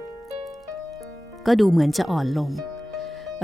ก็ดูเหมือนจะอ่อนลง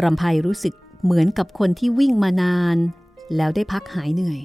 รำไพรู้สึกเหมือนกับคนที่วิ่งมานาน แล้วได้พักหายเหนื่อย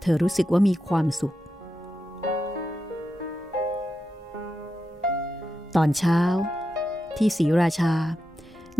เธอรู้สึกว่ามีความสุข ตอนเช้า ที่ศรีราชา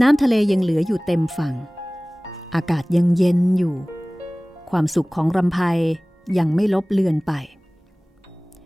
น้ำทะเลยังเหลืออยู่เต็มฝั่ง อากาศยังเย็นอยู่ ความสุขของรำไพยังไม่ลบเลือนไป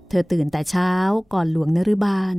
เธอตื่นแต่เช้าก่อนหลวงนรุบาล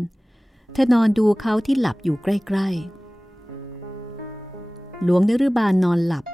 เธอนอนดูเขาที่หลับอยู่ใกล้ๆ หลวงนรุบาลนอนหลับ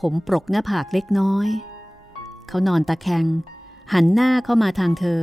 ผมปรกหน้าผากเล็กน้อย เขานอนตะแคง หันหน้าเข้ามาทางเธอ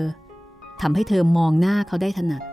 ทำให้เธอมองหน้าเขาได้ถนัด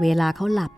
เวลาเขาหลับ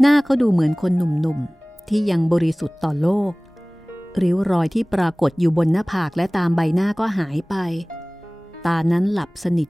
หน้าเขาดูเหมือนคนหนุ่มๆ ที่ยังบริสุทธิ์ต่อโลก ริ้วรอยที่ปรากฏอยู่บนหน้าผากและตามใบหน้าก็หายไป ตานั้นหลับสนิท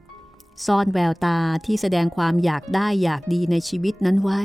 ซ่อนแววตาที่แสดงความอยากได้อยากดีในชีวิตนั้นไว้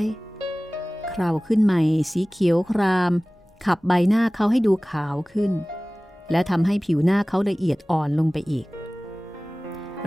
คราวขึ้นใหม่ สีเขียวคราม ขับใบหน้าเขาให้ดูขาวขึ้น และทำให้ผิวหน้าเขาละเอียดอ่อนลงไปอีก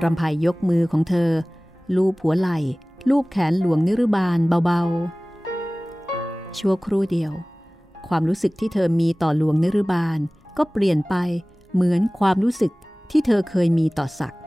รำไพยกมือของเธอ ลูบหัวไหล่ ลูบแขนหลวงนิรบาลเบาๆ ชั่วครู่เดียว ความรู้สึกที่เธอมีต่อหลวงนิรบาล ก็เปลี่ยนไปเหมือนความรู้สึกที่เธอเคยมีต่อศักดิ์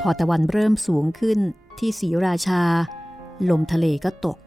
พอตะวันเริ่มสูงขึ้นที่สีราชา ลมทะเลก็ตก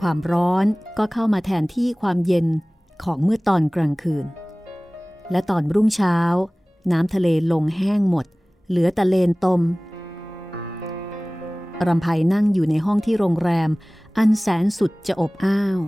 ความร้อนก็เข้ามาแทนที่ความเย็นของเมื่อตอนกลางคืน และตอนรุ่งเช้า น้ำทะเลลงแห้งหมด เหลือแต่เลนตม รำไพนั่งอยู่ในห้องที่โรงแรม อันแสนสุดจะอบอ้าว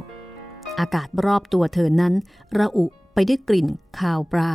อากาศรอบตัวเธอนั้น ระอุไปด้วยกลิ่นคาวปลา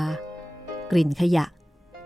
กลิ่นขยะ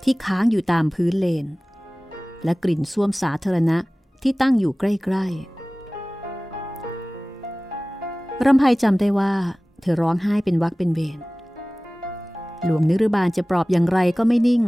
ที่ค้างอยู่ตามพื้นเลน และกลิ่นส้วมสาธารณะที่ตั้งอยู่ใกล้ๆรำไพจำได้ว่า เธอร้องไห้เป็นวักเป็นเวรหลวงนิรบาลจะปลอบอย่างไรก็ไม่นิ่ง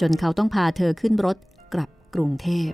จนเขาต้องพาเธอขึ้นรถกลับกรุงเทพ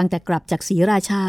ตั้งแต่กลับจากศรีราชา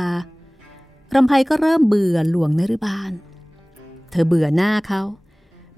รำไพก็เริ่มเบื่อหลวงนรบาล เธอเบื่อหน้าเขา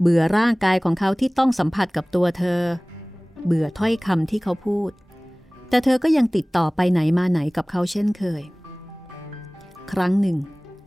เบื่อร่างกายของเขาที่ต้องสัมผัสกับตัวเธอ เบื่อถ้อยคำที่เขาพูด แต่เธอก็ยังติดต่อไปไหนมาไหนกับเขาเช่นเคย ครั้งหนึ่ง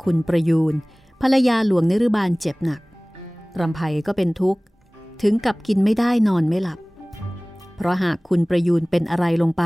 คุณประยูนภรรยาหลวงนรุบาลเจ็บหนักรำไพก็เป็นทุกข์ ถึงกับกินไม่ได้นอนไม่หลับ เพราะหากคุณประยูนเป็นอะไรลงไป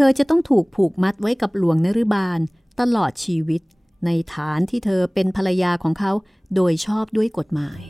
เธอจะต้องถูกผูกมัดไว้กับหลวงนรุบาลตลอดชีวิต ในฐานที่เธอเป็นภรรยาของเขาโดยชอบด้วยกฎหมาย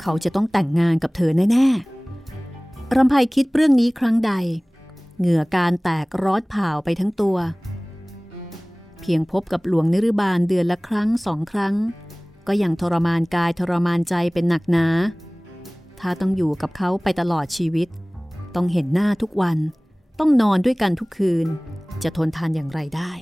เขาจะต้องแต่งงานกับเธอแน่ๆรำไพคิดเรื่องนี้ครั้งใด เหงื่อการแตกร้อนเผาไปทั้งตัว เพียงพบกับหลวงนิรบาลเดือนละครั้งสองครั้ง ก็ยังทรมานกายทรมานใจเป็นหนักหนาถ้าต้องอยู่กับเขาไปตลอดชีวิต ต้องเห็นหน้าทุกวัน ต้องนอนด้วยกันทุกคืน จะทนทานอย่างไรได้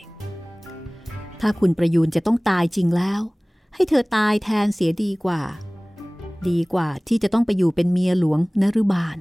ถ้าคุณประยูนจะต้องตายจริงแล้ว ให้เธอตายแทนเสียดีกว่า ดีกว่าที่จะต้องไปอยู่เป็นเมียหลวงนรุบาล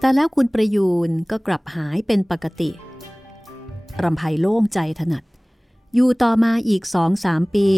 แต่แล้วคุณประยูนก็กลับหายเป็นปกติรำไพโล่งใจถนัด อยู่ต่อมาอีกสองสามปี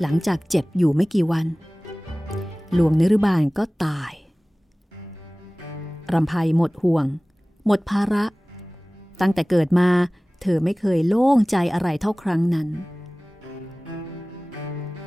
หลังจากเจ็บอยู่ไม่กี่วัน หลวงนรุบาลก็ตาย รำไพหมดห่วง หมดภาระ ตั้งแต่เกิดมาเธอไม่เคยโล่งใจอะไรเท่าครั้งนั้น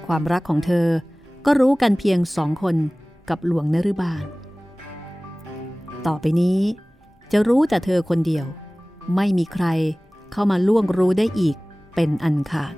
ความรักของเธอก็รู้กันเพียงสองคนกับหลวงนรุบาล ต่อไปนี้ จะรู้แต่เธอคนเดียว ไม่มีใครเข้ามาล่วงรู้ได้อีกเป็นอันขาด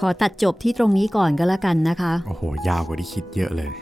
ขอตัดจบที่ตรงนี้ก่อนก็แล้วกันนะคะ โอ้โห ยาวกว่าที่คิดเยอะเลย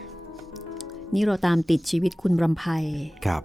นี่เราตามติดชีวิตคุณรำไพครับ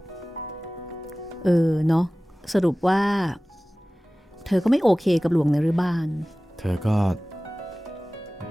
เออเนาะสรุปว่า เธอก็ไม่โอเคกับหลวงในรืบ้าน เธอก็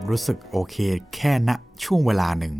รู้สึกโอเคแค่ณช่วงเวลาหนึ่ง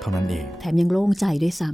เท่านั้นเอง แถมยังโล่งใจด้วยซ้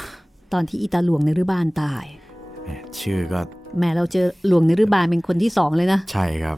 ำตอนที่อีตาหลวงในรืบ้านตาย ชื่อก็ แม่เราเจอหลวงในรืบานเป็นคนที่สองเลยนะ ใช่ครับ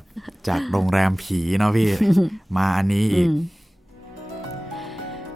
จากโรงแรมผีเนาะพี่ มาอันนี้อีก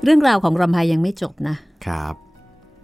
เรื่องราวของรำไพยังไม่จบนะครับ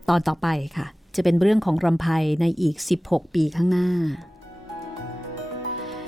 ตอนต่อไปค่ะ จะเป็นเรื่องของรำไพในอีก 16 ปีข้างหน้า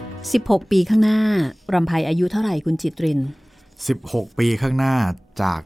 16 ปีข้างหน้ารำไพอายุเท่าไหร่คุณจิตริน 16 ปีข้างหน้าจาก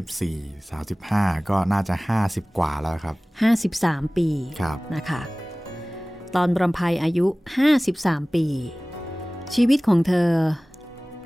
34 35 ก็น่าจะ 50 กว่าแล้วครับ 53 ปีครับนะคะ ตอนรำไพอายุ 53 ปี ชีวิตของเธอ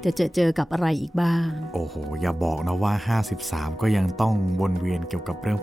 จะเจอเจอกับอะไรอีกบ้าง โอ้โห อย่าบอกนะว่า 53 ก็ยังต้องวนเวียนเกี่ยวกับเรื่อง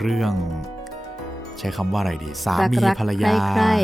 เรื่อง ใช้คำว่าอะไรดี สามีรักๆภรรยาใคร่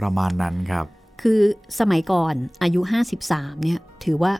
ประมาณนั้นครับๆคือสมัยก่อนอายุ 53 เนี่ย ถือว่า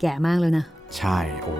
แก่มากแล้วนะ ใช่โอ้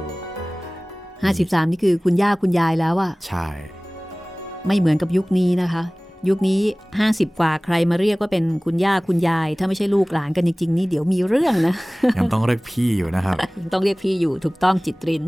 53 นี่คือคุณย่าคุณยายแล้วอะใช่ ไม่เหมือนกับยุคนี้นะคะ ยุคนี้ 50 กว่าใครมาเรียกว่าเป็นคุณย่าคุณยาย ถ้าไม่ใช่ลูกหลานกันจริง ๆ นี่เดี๋ยวมีเรื่องนะ ยังต้องเรียกพี่อยู่นะครับ ยังต้องเรียกพี่อยู่ถูกต้องจิตริน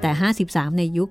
แต่ 53 ในยุค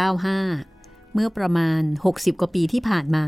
2495 เมื่อประมาณ 60 กว่าปีที่ผ่านมา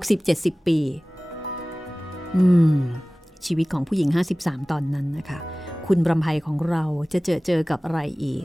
60-70 ปี อืม ชีวิตของผู้หญิง 53 ตอนนั้นนะคะ คุณบรำไพของเราจะเจอเจอกับอะไรอีก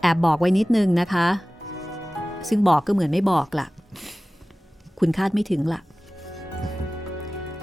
แอบบอกไว้นิดนึงนะคะ ซึ่งบอกก็เหมือนไม่บอกล่ะ คุณคาดไม่ถึงล่ะ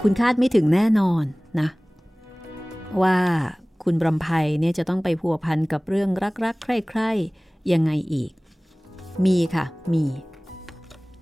คุณคาดไม่ถึงแน่นอนนะ ว่าคุณบรำไพเนี่ยจะต้องไปพัวพันกับเรื่องรักๆ ใคร่ๆ ยังไงอีก มีค่ะ มี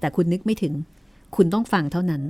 แต่คุณนึกไม่ถึง คุณต้องฟังเท่านั้น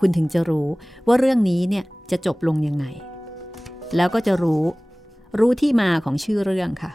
คุณถึงจะรู้ว่าเรื่องนี้เนี่ยจะจบลงยังไง แล้วก็จะรู้ รู้ที่มาของชื่อเรื่องค่ะ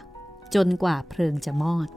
จนกว่าเพลิงจะมอด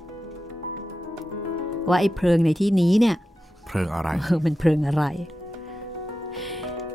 ว่าไอ้เพลิงในที่นี้เนี่ย เพลิงอะไรเออมันเพลิงอะไร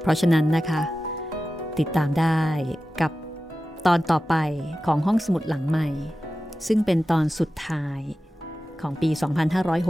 เพราะฉะนั้นนะคะ ติดตามได้กับตอนต่อไปของห้องสมุดหลังใหม่ ซึ่งเป็นตอนสุดท้ายของปี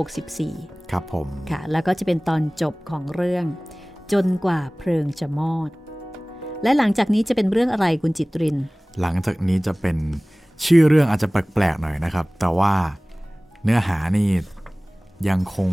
2564 ครับผมค่ะ แล้วก็จะเป็นตอนจบของเรื่อง จนกว่าเพลิงจะมอด และหลังจากนี้จะเป็นเรื่องอะไรคุณจิตริน หลังจากนี้จะเป็นชื่อเรื่องอาจจะแปลกๆหน่อยนะครับ แต่ว่าเนื้อหานี่ ยังคง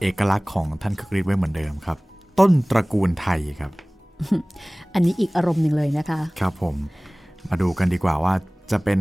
เอกลักษณ์ของท่านคึกฤทธิ์ไว้เหมือนเดิมครับ ต้นตระกูลไทยครับ อันนี้อีกอารมณ์หนึ่งเลยนะคะ ครับผม มาดูกันดีกว่าว่าจะเป็น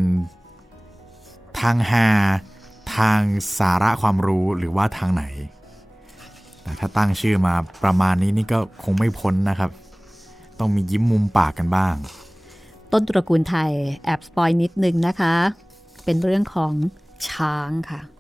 ทางฮาทางสาระความรู้หรือว่าทางไหน แต่ถ้าตั้งชื่อมาประมาณนี้นี่ก็คงไม่พ้นนะครับ ต้องมียิ้มมุมปากกันบ้าง ต้นตระกูลไทยแอบสปอยนิดนึงนะคะ เป็นเรื่องของช้างค่ะอืม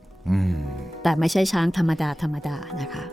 แต่ไม่ใช่ช้างธรรมดาธรรมดานะคะ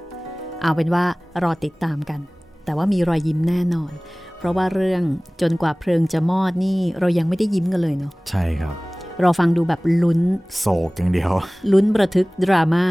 เอาเป็นว่ารอติดตามกัน แต่ว่ามีรอยยิ้มแน่นอน เพราะว่าเรื่องจนกว่าเพลิงจะมอดนี่เรายังไม่ได้ยิ้มกันเลยเนาะใช่ครับ เราฟังดูแบบลุ้น โศกอย่างเดียว ลุ้นประทึกดราม่า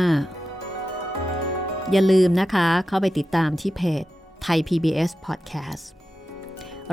อย่าลืมนะคะ เข้าไปติดตามที่เพจไทย PBS Podcast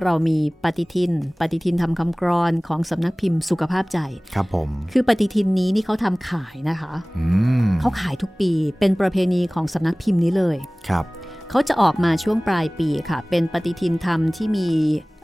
เรามีปฏิทิน ปฏิทินทำคำกรอนของสำนักพิมพ์สุขภาพใจ ครับผม คือปฏิทินนี้นี่เขาทำขายนะคะอืมเขาขายทุกปีเป็นประเพณีของสำนักพิมพ์นี้เลย ครับเขาจะออกมาช่วงปลายปีค่ะ เป็นปฏิทินธรรมที่มี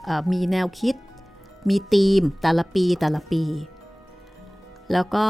เอ่อมีแนวคิด มีธีมแต่ละปีแต่ละปี แล้วก็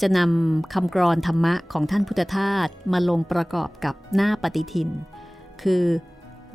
จะนำคำกรอนธรรมะของท่านพุทธทาสมาลงประกอบกับหน้าปฏิทิน คือ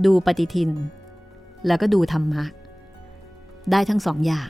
ดูปฏิทิน แล้วก็ดูธรรมะ ได้ทั้งสองอย่าง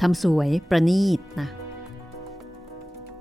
ทำสวยประณีตนะ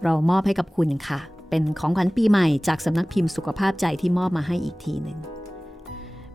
เรามอบให้กับคุณค่ะ เป็นของขวัญปีใหม่จากสำนักพิมพ์สุขภาพใจที่มอบมาให้อีกทีหนึ่ง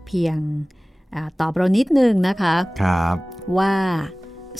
เพียงอาตอบเรานิดนึงนะคะครับว่า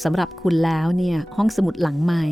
สำหรับคุณแล้วเนี่ยห้องสมุดหลังใหม่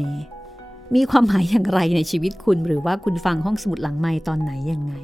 มีความหมายอย่างไรในชีวิตคุณหรือว่าคุณฟังห้องสมุดหลังใหม่ตอนไหนยังไง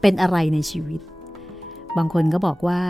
เป็นอะไรในชีวิต บางคนก็บอกว่า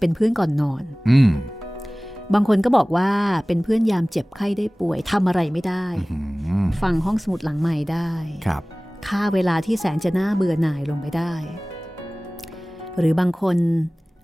เป็นเพื่อนก่อนนอน อืมบางคนก็บอกว่าเป็นเพื่อนยามเจ็บไข้ได้ป่วยทำอะไรไม่ได้อืมฟังห้องสมุดหลังใหม่ได้ครับค่าเวลาที่แสนจะน่าเบื่อหน่ายลงไปได้ หรือบางคน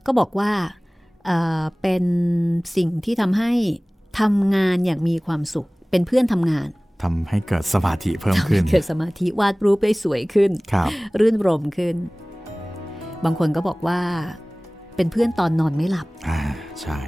ก็บอกว่าเอ่อเป็นสิ่งที่ทำให้ทำงานอย่างมีความสุข เป็นเพื่อนทำงานทำให้เกิดสมาธิเพิ่มขึ้นเกิดสมาธิวาดรูปได้สวยขึ้นครับรื่นรมขึ้น บางคนก็บอกว่า เป็นเพื่อนตอนนอนไม่หลับ อ่า ใช่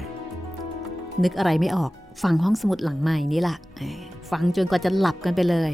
นึกอะไรไม่ออก ฟังห้องสมุดหลังใหม่นี่แหละเออฟังจนกว่าจะหลับกันไปเลย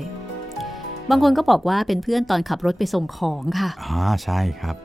บางคนก็บอกว่าเป็นเพื่อนตอนขับรถไปส่งของค่ะ อ่า ใช่ครับ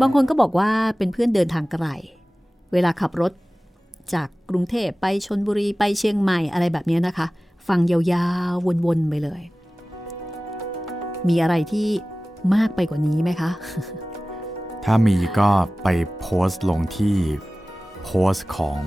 บางคนก็บอกว่าเป็นเพื่อนเดินทางไกล เวลาขับรถจากกรุงเทพไปชนบุรีไปเชียงใหม่อะไรแบบนี้นะคะ ฟังยาวๆวนๆไปเลย มีอะไรที่มากไปกว่านี้ไหมคะ ถ้ามีก็ไปโพสต์ลงที่โพสต์ของ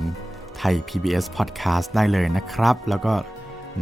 ไทย PBS Podcast ได้เลยนะครับ แล้วก็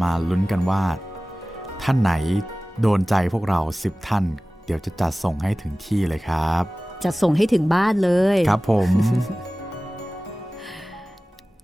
มาลุ้นกันว่า ท่านไหนโดนใจพวกเรา 10 ท่าน เดี๋ยวจะจัดส่งให้ถึงที่เลยครับจะส่งให้ถึงบ้านเลย ครับผม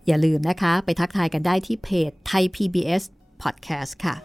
อย่าลืมนะคะ ไปทักทายกันได้ที่เพจไทย PBS Podcast ค่ะ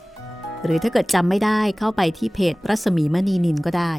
หรือถ้าเกิดจำไม่ได้เข้าไปที่เพจรัศมีมณีนินก็ได้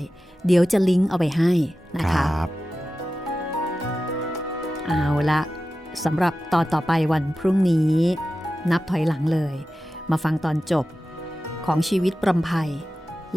เดี๋ยวจะลิงก์เอาไปให้นะคคะรับเอาละสำหรับตอนต่อไปวันพรุ่งนี้ นับถอยหลังเลย มาฟังตอนจบของชีวิตประมภัย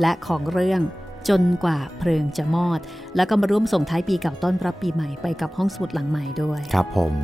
และของเรื่องจนกว่าเพลิงจะมอด แล้วก็มาร่วมส่งท้ายปีเก่าต้อนรับปีใหม่ไปกับห้องสมุดหลังใหม่ด้วย ครับผม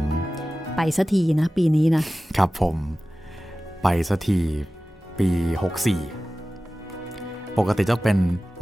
ไปสักทีนะปีนี้นะ ครับผม ไปสักทีปี 64 ปกติจะเป็น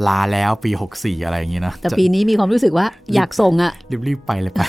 ลาแล้วปี 64 อะไรอย่างนี้นะ แต่จะปีนี้มีความรู้สึกว่าอยากส่งอะรีบๆไปเลยไป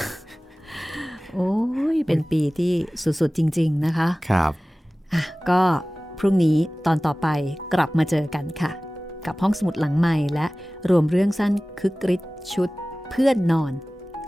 โอ้ย เป็นปีที่สุดๆจริง ๆนะคะ ครับอะก็พรุ่งนี้ตอนต่อไปกลับมาเจอกันค่ะ กับห้องสมุดหลังใหม่และรวมเรื่องสั้นคึกฤทธิ์ชุดเพื่อนนอน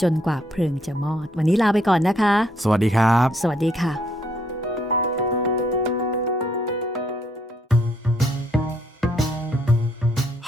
จนกว่าเพลิงจะมอด วันนี้ลาไปก่อนนะคะ สวัสดีครับ สวัสดีค่ะ